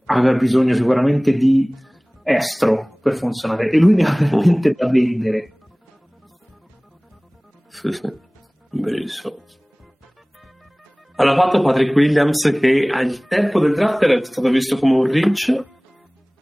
aveva bisogno sicuramente di estro per funzionare. E lui ne ha veramente da vendere. Sì, sì. Bellissimo aveva fatto Patrick Williams che al tempo del draft era stato visto come un reach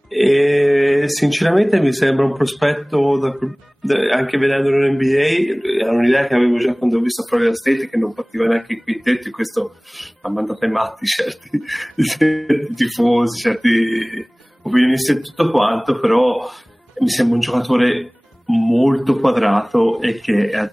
e sinceramente mi sembra un prospetto da, da, anche vedendolo in NBA era un'idea che avevo già quando ho visto Florida State che non partiva neanche in quintetti questo ha mandato ai matti certi, certi tifosi certi opinionisti e tutto quanto però mi sembra un giocatore molto quadrato e che è,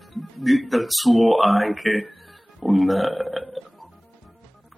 dal suo ha anche un,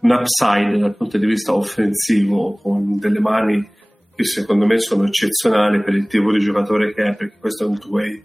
un upside dal punto di vista offensivo con delle mani che secondo me sono eccezionali per il tipo di giocatore che è perché questo è un two-way,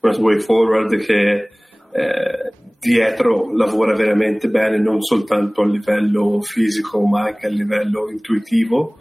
una two-way forward che eh, dietro lavora veramente bene non soltanto a livello fisico ma anche a livello intuitivo.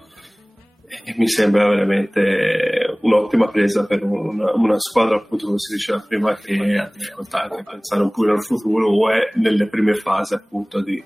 E mi sembra veramente un'ottima presa per una, una, squadra appunto come si diceva prima che ha difficoltà a pensare un po' al futuro o è nelle prime fasi appunto di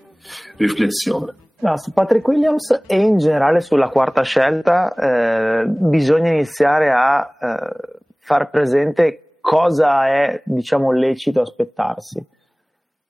riflessione. No, su Patrick Williams e in generale sulla quarta scelta eh, bisogna iniziare a eh, far presente cosa è diciamo lecito aspettarsi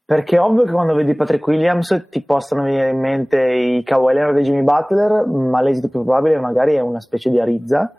perché è ovvio che quando vedi Patrick Williams ti possano venire in mente i Kawhi Leonard e Jimmy Butler ma l'esito più probabile magari è una specie di Arizza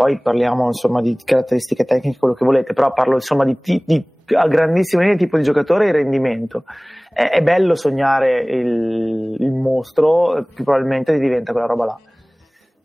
poi parliamo insomma di caratteristiche tecniche quello che volete però parlo insomma di, di a grandissima linea tipo di giocatore e rendimento. È, è bello sognare il, il, mostro, più probabilmente diventa quella roba là.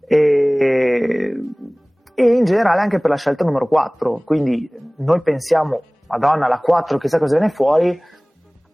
E, e in generale anche per la scelta numero 4, quindi noi pensiamo, madonna, la 4 chissà cosa viene fuori,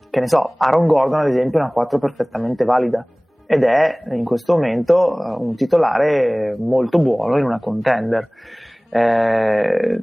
che ne so, Aaron Gordon ad esempio è una 4 perfettamente valida ed è in questo momento eh, un titolare molto buono in una contender. Eh,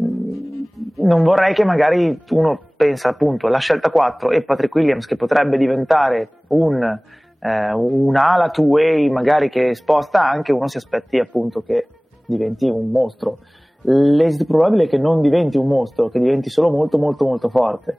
non vorrei che magari uno pensa appunto alla scelta 4 e Patrick Williams che potrebbe diventare un, eh, un'ala two way magari che sposta anche uno si aspetti appunto che diventi un mostro. L'esito probabile è che non diventi un mostro che diventi solo molto molto molto forte.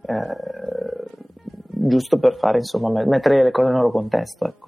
Eh, giusto per fare insomma mettere le cose nel loro contesto ecco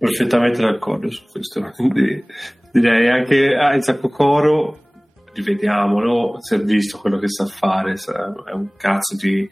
perfettamente d'accordo su questo direi anche a Isaac Coro rivediamolo si è visto quello che sa fare è un cazzo di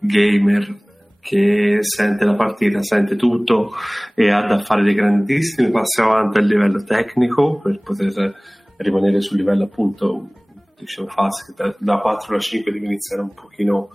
gamer che sente la partita, sente tutto e ha da fare dei grandissimi passi avanti a livello tecnico per poter rimanere sul livello appunto dicevo Faz che da, 4 a 5 deve iniziare un pochino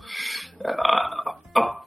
eh, a,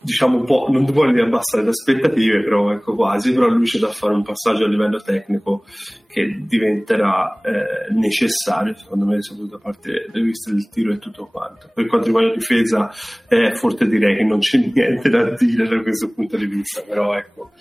diciamo un po' non vuole dire abbassare le aspettative però ecco quasi però lui c'è da fare un passaggio a livello tecnico che diventerà eh, necessario secondo me soprattutto da parte delle viste del tiro e tutto quanto. Per quanto riguarda la difesa eh, forse direi che non c'è niente da dire da questo punto di vista però ecco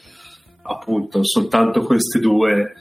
appunto soltanto queste due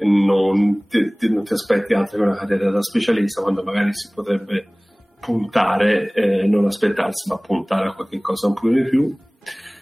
non ti, ti, non ti aspetti altro che una carriera da specialista quando magari si potrebbe puntare, eh, non aspettarsi, ma puntare a qualche cosa un po' di più.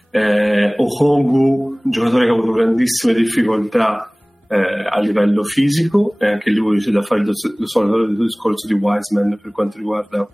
Eh, Okongu, un giocatore che ha avuto grandissime difficoltà eh, a livello fisico e anche lui riuscito a fare il, il solito discorso di Wiseman per quanto riguarda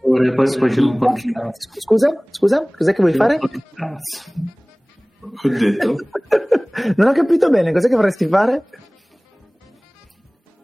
poi, poi c'è un po' di scusa, scusa, cos'è che vuoi fare? Ho detto non ho capito bene, cos'è che vorresti fare?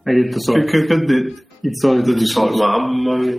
Hai detto solo. Che, che, che ho detto? Il solito discorso. Mamma mia.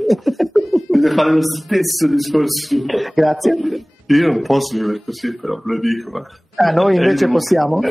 Deve fare lo stesso discorso. Grazie. Io non posso vivere così, però lo dico. Ma... Ah, noi invece eh, possiamo?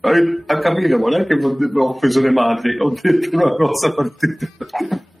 Ha capito, ma non è che ho offeso le madri, ho detto una cosa partita.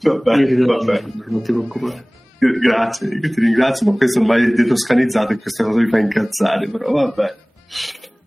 Vabbè, vabbè. Non ti preoccupare. Grazie, io ti ringrazio, ma questo ormai è detoscanizzato e questa cosa mi fa incazzare, però vabbè.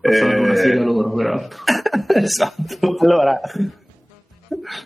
Eh... loro, peraltro. esatto. Allora,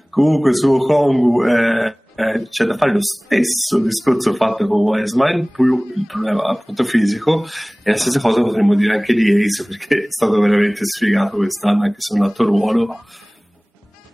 Comunque su Kongu eh, eh, c'è da fare lo stesso discorso fatto con Wiseman, più il problema appunto fisico, e la stessa cosa potremmo dire anche di Ace, perché è stato veramente sfigato quest'anno, anche se è un altro ruolo.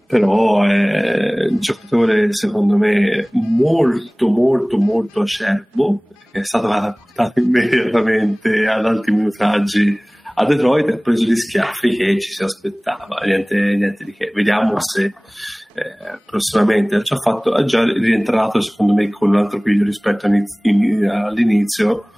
però è un giocatore secondo me molto molto molto acerbo è stato adattato immediatamente ad alti minutaggi a Detroit ha preso gli schiaffi che ci si aspettava niente, niente di che vediamo se eh, prossimamente ha fatto, ha già rientrato secondo me con un altro piglio rispetto all'inizio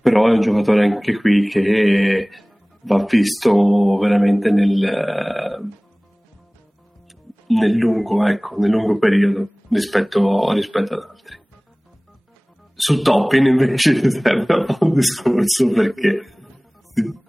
però è un giocatore anche qui che va visto veramente nel nel lungo, ecco, nel lungo periodo rispetto, rispetto ad altri. Su Toppin invece serve un discorso perché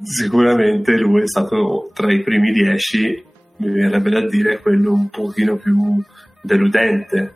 sicuramente lui è stato tra i primi dieci, mi verrebbe da dire quello un pochino più deludente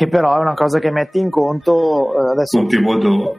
che però è una cosa che metti in conto eh, adesso un tipo do.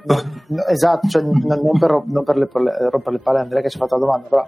esatto cioè, non, per, non per, le, per le, rompere le palle a Andrea che ci ha fatto la domanda però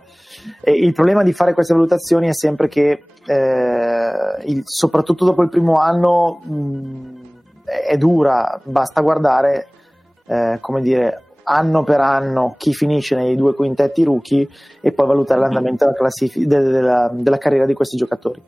eh, il problema di fare queste valutazioni è sempre che eh, il, soprattutto dopo il primo anno mh, è dura basta guardare eh, come dire anno per anno chi finisce nei due quintetti rookie e poi valutare l'andamento della, classif- de- della, della carriera di questi giocatori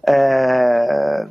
eh,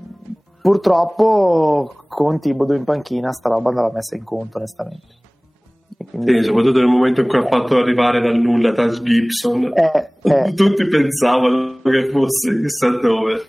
Purtroppo con Tibodo in panchina sta roba l'ha messa in conto onestamente. Quindi... Sì, soprattutto nel momento in cui ha fatto arrivare dal nulla Taj Gibson, eh, eh. tutti pensavano che fosse chissà dove.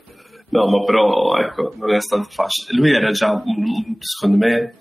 No, ma però ecco, non è stato facile. Lui era già, secondo me,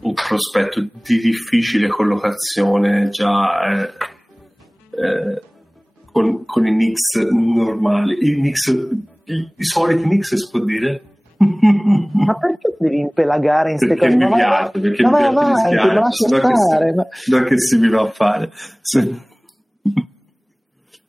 un prospetto di difficile collocazione già eh, eh, con, con, i Knicks normali. I, Knicks, i, i soliti Knicks si può dire? ma perché devi impelagare in queste cose? Mi piace, perché ma mi piace, ma lascia stare. Ma... Non che si viva a fare.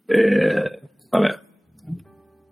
eh, vabbè.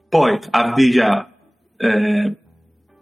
Poi avvia eh,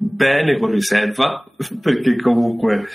bene con riserva, perché comunque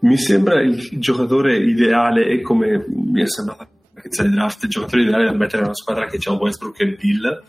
mi sembra il giocatore ideale e come mi è sembrato che di draft il giocatore ideale da mettere in una squadra che c'ha Westbrook e Bill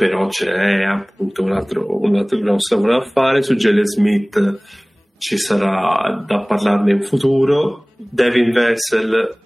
però c'è appunto un altro, un altro grosso lavoro da fare. Su Jelly Smith ci sarà da parlarne in futuro. Devin Vessel,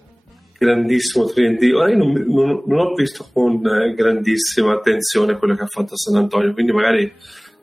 grandissimo 3D. Ora io non, non, non, ho visto con grandissima attenzione quello che ha fatto San Antonio, quindi magari,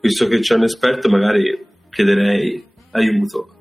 visto che c'è un esperto, magari chiederei aiuto.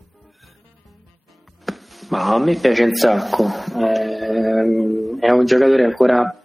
Ma a me piace un sacco, eh, è un giocatore ancora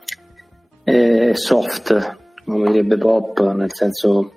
eh, soft, come direbbe Pop, nel senso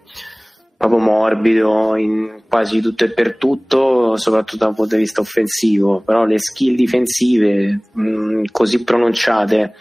proprio morbido in quasi tutto e per tutto, soprattutto dal punto di vista offensivo, però le skill difensive mh, così pronunciate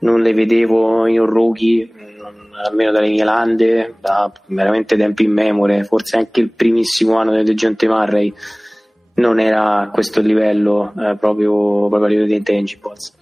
non le vedevo in un rookie, almeno dalle mie lande, da veramente tempi in memoria, forse anche il primissimo anno del Dejounte Murray non era a questo livello, eh, proprio, proprio a livello di intangibles.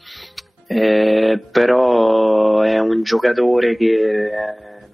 Eh, però è un giocatore che,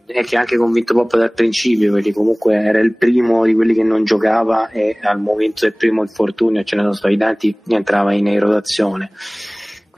eh, che ha anche convinto Pop dal principio perché comunque era il primo di quelli che non giocava e al momento del primo infortunio ce ne sono stati tanti entrava in rotazione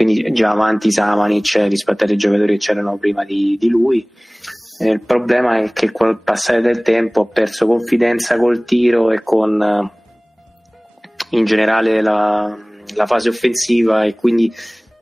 quindi già avanti Samanic rispetto ai giocatori che c'erano prima di, di lui eh, il problema è che col passare del tempo ha perso confidenza col tiro e con eh, in generale la, la fase offensiva e quindi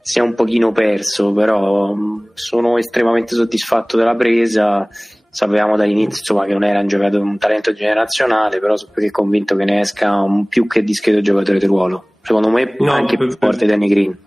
si è un pochino perso, però mm, sono estremamente soddisfatto della presa. Sapevamo dall'inizio insomma, che non era un giocatore, un talento generazionale, però sono più convinto che ne esca un più che discreto giocatore di ruolo. Secondo me no, anche più forte di Danny Green.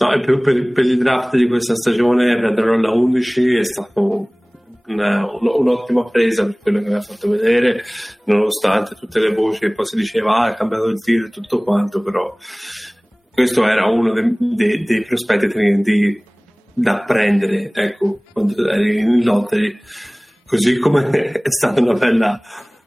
No, per, per, per, il draft di questa stagione prenderlo alla 11 è stato una, un'ottima presa per quello che aveva fatto vedere, nonostante tutte le voci che poi si diceva ah, ha cambiato il tiro e tutto quanto, però questo era uno dei, dei, dei prospetti clienti da prendere, ecco, quando eri in lottery, così come è stata una bella,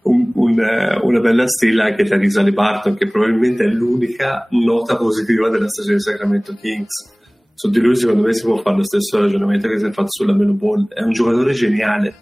un, un, una bella stilla anche da Risali Barton, che probabilmente è l'unica nota positiva della stagione di Sacramento Kings. Su di lui, secondo me, si può fare lo stesso ragionamento che si è fatto sulla Melo Ball. È un giocatore geniale,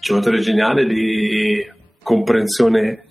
giocatore geniale di comprensione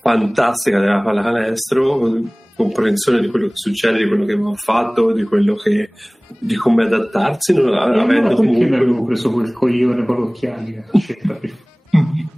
fantastica della pallacanestro comprensione di quello che succede, di quello che va fatto, di quello che di come adattarsi, non eh, avendo comunque mi avevo preso quel coglione con l'occhiali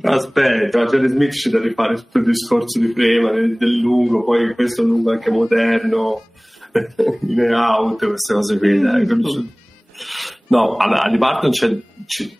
Aspetta, Jerry Smith c'è da rifare il discorso di prima del, lungo, poi questo lungo anche moderno, in out, queste cose qui. Dai. No, allora, a Libarton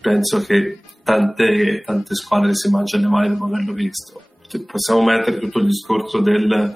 penso che tante, tante squadre si mangiano le mani dopo averlo visto. Possiamo mettere tutto il discorso del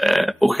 eh, ok,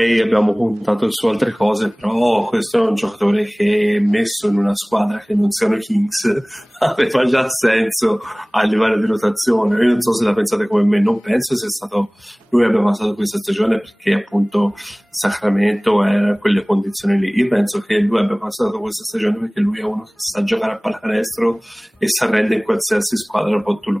abbiamo puntato su altre cose, però questo è un giocatore che messo in una squadra che non siano i Kings aveva già senso a livello di rotazione. Io non so se la pensate come me, non penso sia stato lui abbia passato questa stagione perché appunto Sacramento era in quelle condizioni lì. Io penso che lui abbia passato questa stagione perché lui è uno che sa giocare a pallacanestro e si arrende in qualsiasi squadra tu lo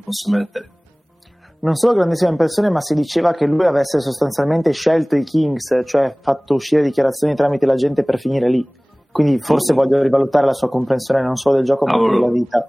possa mettere non solo grandissima impressione, ma si diceva che lui avesse sostanzialmente scelto i Kings, cioè fatto uscire dichiarazioni tramite la gente per finire lì. Quindi forse voglio rivalutare la sua comprensione non solo del gioco, ma anche della vita.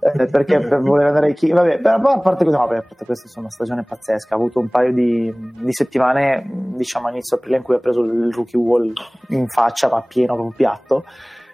Eh, perché per voler andare ai Kings, vabbè, però a parte, no, vabbè, a parte questa è una stagione pazzesca. Ha avuto un paio di, di settimane, diciamo a inizio aprile, in cui ha preso il rookie wall in faccia, ma pieno, proprio piatto.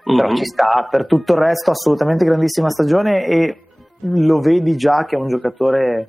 Mm-hmm. Però ci sta. Per tutto il resto, assolutamente grandissima stagione e lo vedi già che è un giocatore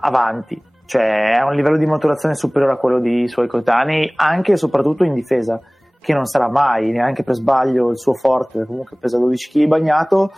avanti, cioè è un livello di maturazione superiore a quello dei suoi coetanei, anche e soprattutto in difesa, che non sarà mai neanche per sbaglio il suo forte, comunque pesa 12 kg bagnato,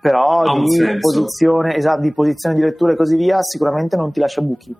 però di posizione, esatto, di posizione di lettura e così via sicuramente non ti lascia buchi.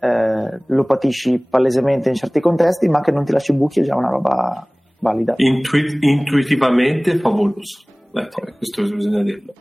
Eh, lo patisci palesemente in certi contesti, ma che non ti lasci buchi è già una roba valida. Intuit- intuitivamente favoloso. Ecco, questo bisogna dirlo.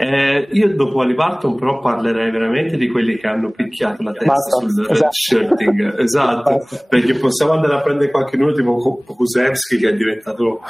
Eh, io dopo Alibarton però parlerei veramente di quelli che hanno picchiato la testa Basta, sul esatto. shirting. Esatto, perché possiamo andare a prendere qualche nome tipo Kukusevski che è diventato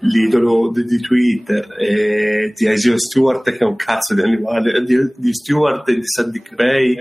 l'idolo di, di Twitter e di Isaiah Stewart che è un cazzo di animale di, di Stewart e di Sadiq Bey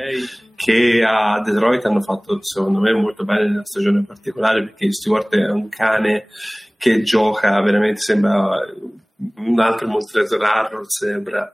che a Detroit hanno fatto secondo me molto bene nella stagione particolare perché Stewart è un cane che gioca veramente sembra un altro mostratore raro sembra.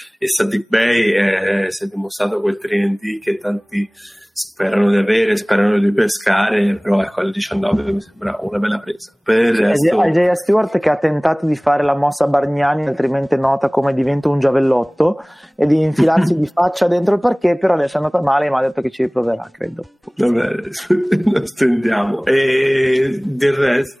E Sadiq Bey è, si è dimostrato quel 3D che tanti sperano di avere, sperano di pescare, però ecco al 19 mi sembra una bella presa. Per il resto... Isaiah Stewart che ha tentato di fare la mossa Bargnani, altrimenti nota come diventa un giavellotto, e di infilarsi di faccia dentro il parquet, però adesso è andata male, ma ha detto che ci riproverà, credo. Vabbè, lo stendiamo. E del resto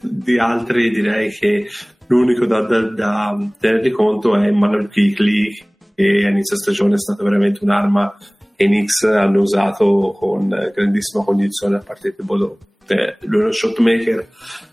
di altri direi che l'unico da, da, da tenere conto è Manuel Kikli che a inizio stagione è stata veramente un'arma i Knicks hanno usato con grandissima cognizione a partire di. Eh, lui è uno shotmaker,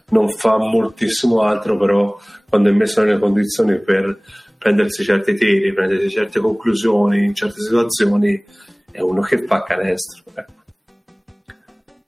non fa moltissimo altro, però quando è messo nelle condizioni per prendersi certi tiri, prendersi certe conclusioni in certe situazioni, è uno che fa canestro. Ecco.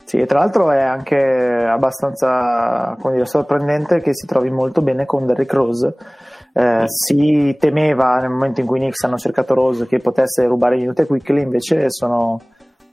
Sì, e tra l'altro è anche abbastanza dire, sorprendente che si trovi molto bene con Derrick Rose. Eh, si temeva nel momento in cui i Knicks hanno cercato Rose che potesse rubare minuti a Quickly, invece sono,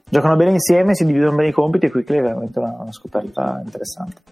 giocano bene insieme, si dividono bene i compiti e Quickly è veramente una, una scoperta interessante.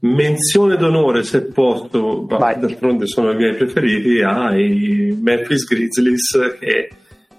Menzione d'onore, se posso, d'altronde sono i miei preferiti, ai Memphis Grizzlies che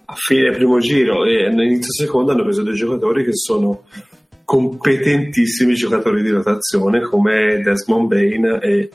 a fine primo giro e all'inizio secondo hanno preso dei giocatori che sono competentissimi giocatori di rotazione come Desmond Bain e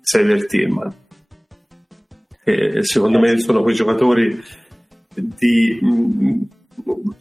Xavier Tillman. E secondo me sono quei giocatori di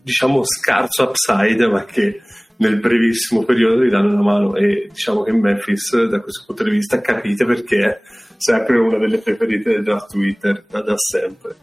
diciamo scarso upside ma che nel brevissimo periodo gli danno una mano e diciamo che Memphis da questo punto di vista capite perché è sempre una delle preferite del draft Twitter da, da sempre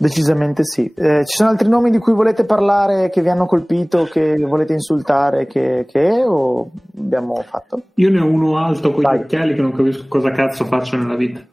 Decisamente sì. Eh, ci sono altri nomi di cui volete parlare che vi hanno colpito, che volete insultare, che, che o abbiamo fatto? Io ne ho uno alto con gli occhiali che non capisco cosa cazzo faccio nella vita.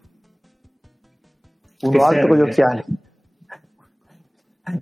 Uno alto serve? con gli occhiali.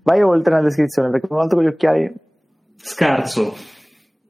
Vai oltre nella descrizione perché uno alto con gli occhiali. Scarso.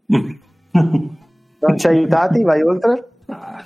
non ci ha aiutati? Vai oltre. Ah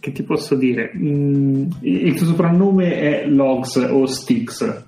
che ti posso dire? Mm, il tuo soprannome è Logs o Stix.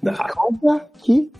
Cosa? Chi?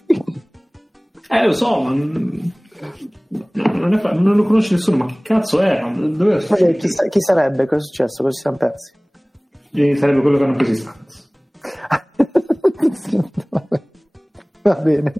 Eh, lo so, ma non, fa... non, lo conosce nessuno, ma che cazzo è? Dove... Vabbè, chi, chi, sarebbe? Cosa è successo? Cosa ci siamo persi? E sarebbe quello che hanno preso Stanz. Va bene.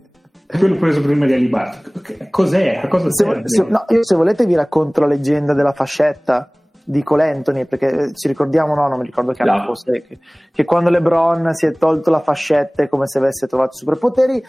Quello preso prima di Alibart. Cos'è? A cosa se, se, no, io se volete vi racconto la leggenda della fascetta di Cole Anthony, perché ci ricordiamo, no, non mi ricordo che anno fosse, che, che, quando LeBron si è tolto la fascetta è come se avesse trovato superpoteri.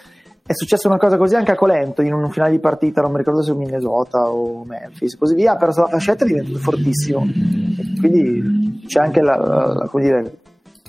è successa una cosa così anche a Colento in un finale di partita, non mi ricordo se Minnesota o Memphis, così via, ha perso la fascetta e è diventato fortissimo. Quindi c'è anche la, la, come dire,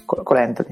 Colento.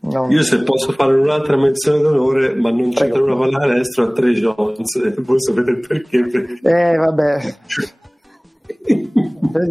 Non... Io se posso fare un'altra menzione d'onore, ma non c'è una pallacanestro a Trey Jones, voi sapete perché? perché... Eh, vabbè.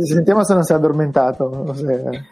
Sentiamo se non si è addormentato. Se...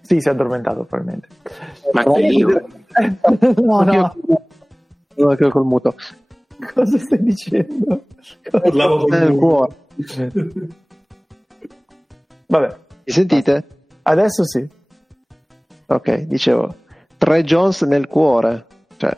Sì, si è addormentato probabilmente. Ma che io? no, no. No, che col muto. Cosa stai dicendo? Parlavo con il cuore. Vabbè. Mi sentite? Adesso sì. Ok, dicevo. Tre Jones nel cuore. Cioè...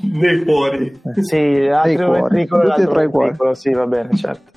Nei cuori. Sì, l'altro ventricolo Tutti e tre i cuori. Sì, va bene, certo.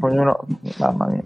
Ognuno... Mamma mia.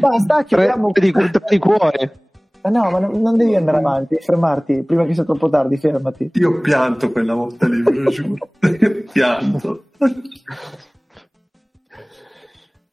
Basta, chiudiamo. Tre di, tre di cuore. Ma no, ma non, non devi andare avanti, fermarti, prima che sia troppo tardi, fermati. Io pianto quella volta lì, ve lo giuro. pianto.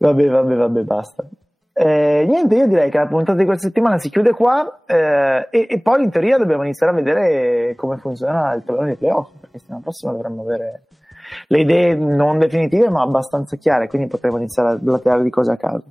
Vabbè, vabbè, vabbè, basta. Eh, niente, io direi che la puntata di questa settimana si chiude qua eh, e, e, poi in teoria dobbiamo iniziare a vedere come funziona il tabellone dei playoff, perché settimana prossima dovremmo avere le idee non definitive ma abbastanza chiare, quindi potremo iniziare a blaterare di cose a caso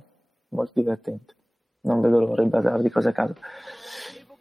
molto divertente. Non vedo l'ora di parlare di cose a caso.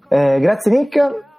Eh, grazie Nick.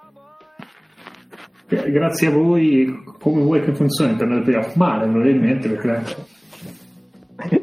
Grazie a voi, come vuoi che funzioni per noi playoff? Male probabilmente perché...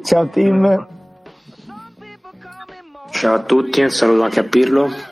Ciao team. Ciao a tutti, un saluto anche a Pirlo.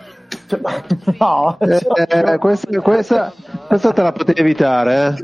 No, eh, questa, questa, questa, te la potevi evitare.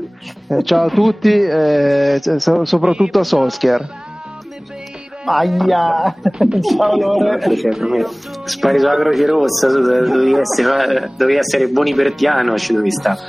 Eh. Ciao a tutti, eh, soprattutto a Solskjaer. Aia, ciao Lore. Spari sulla Croce Rossa, dovevi essere, dovevi essere buoni per piano, ci dovevi stare.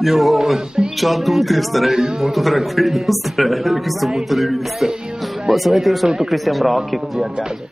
Io, ciao a tutti, starei molto tranquillo starei, da questo punto di vista. Boh, solamente io saluto Cristian Brocchi così a caso.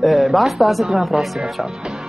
Eh, basta, settimana prossima, ciao.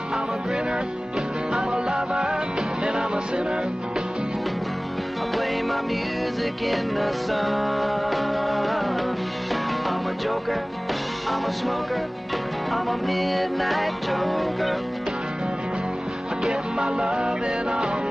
my music in the sun. I'm a joker, I'm a smoker, I'm a midnight joker. I get my loving on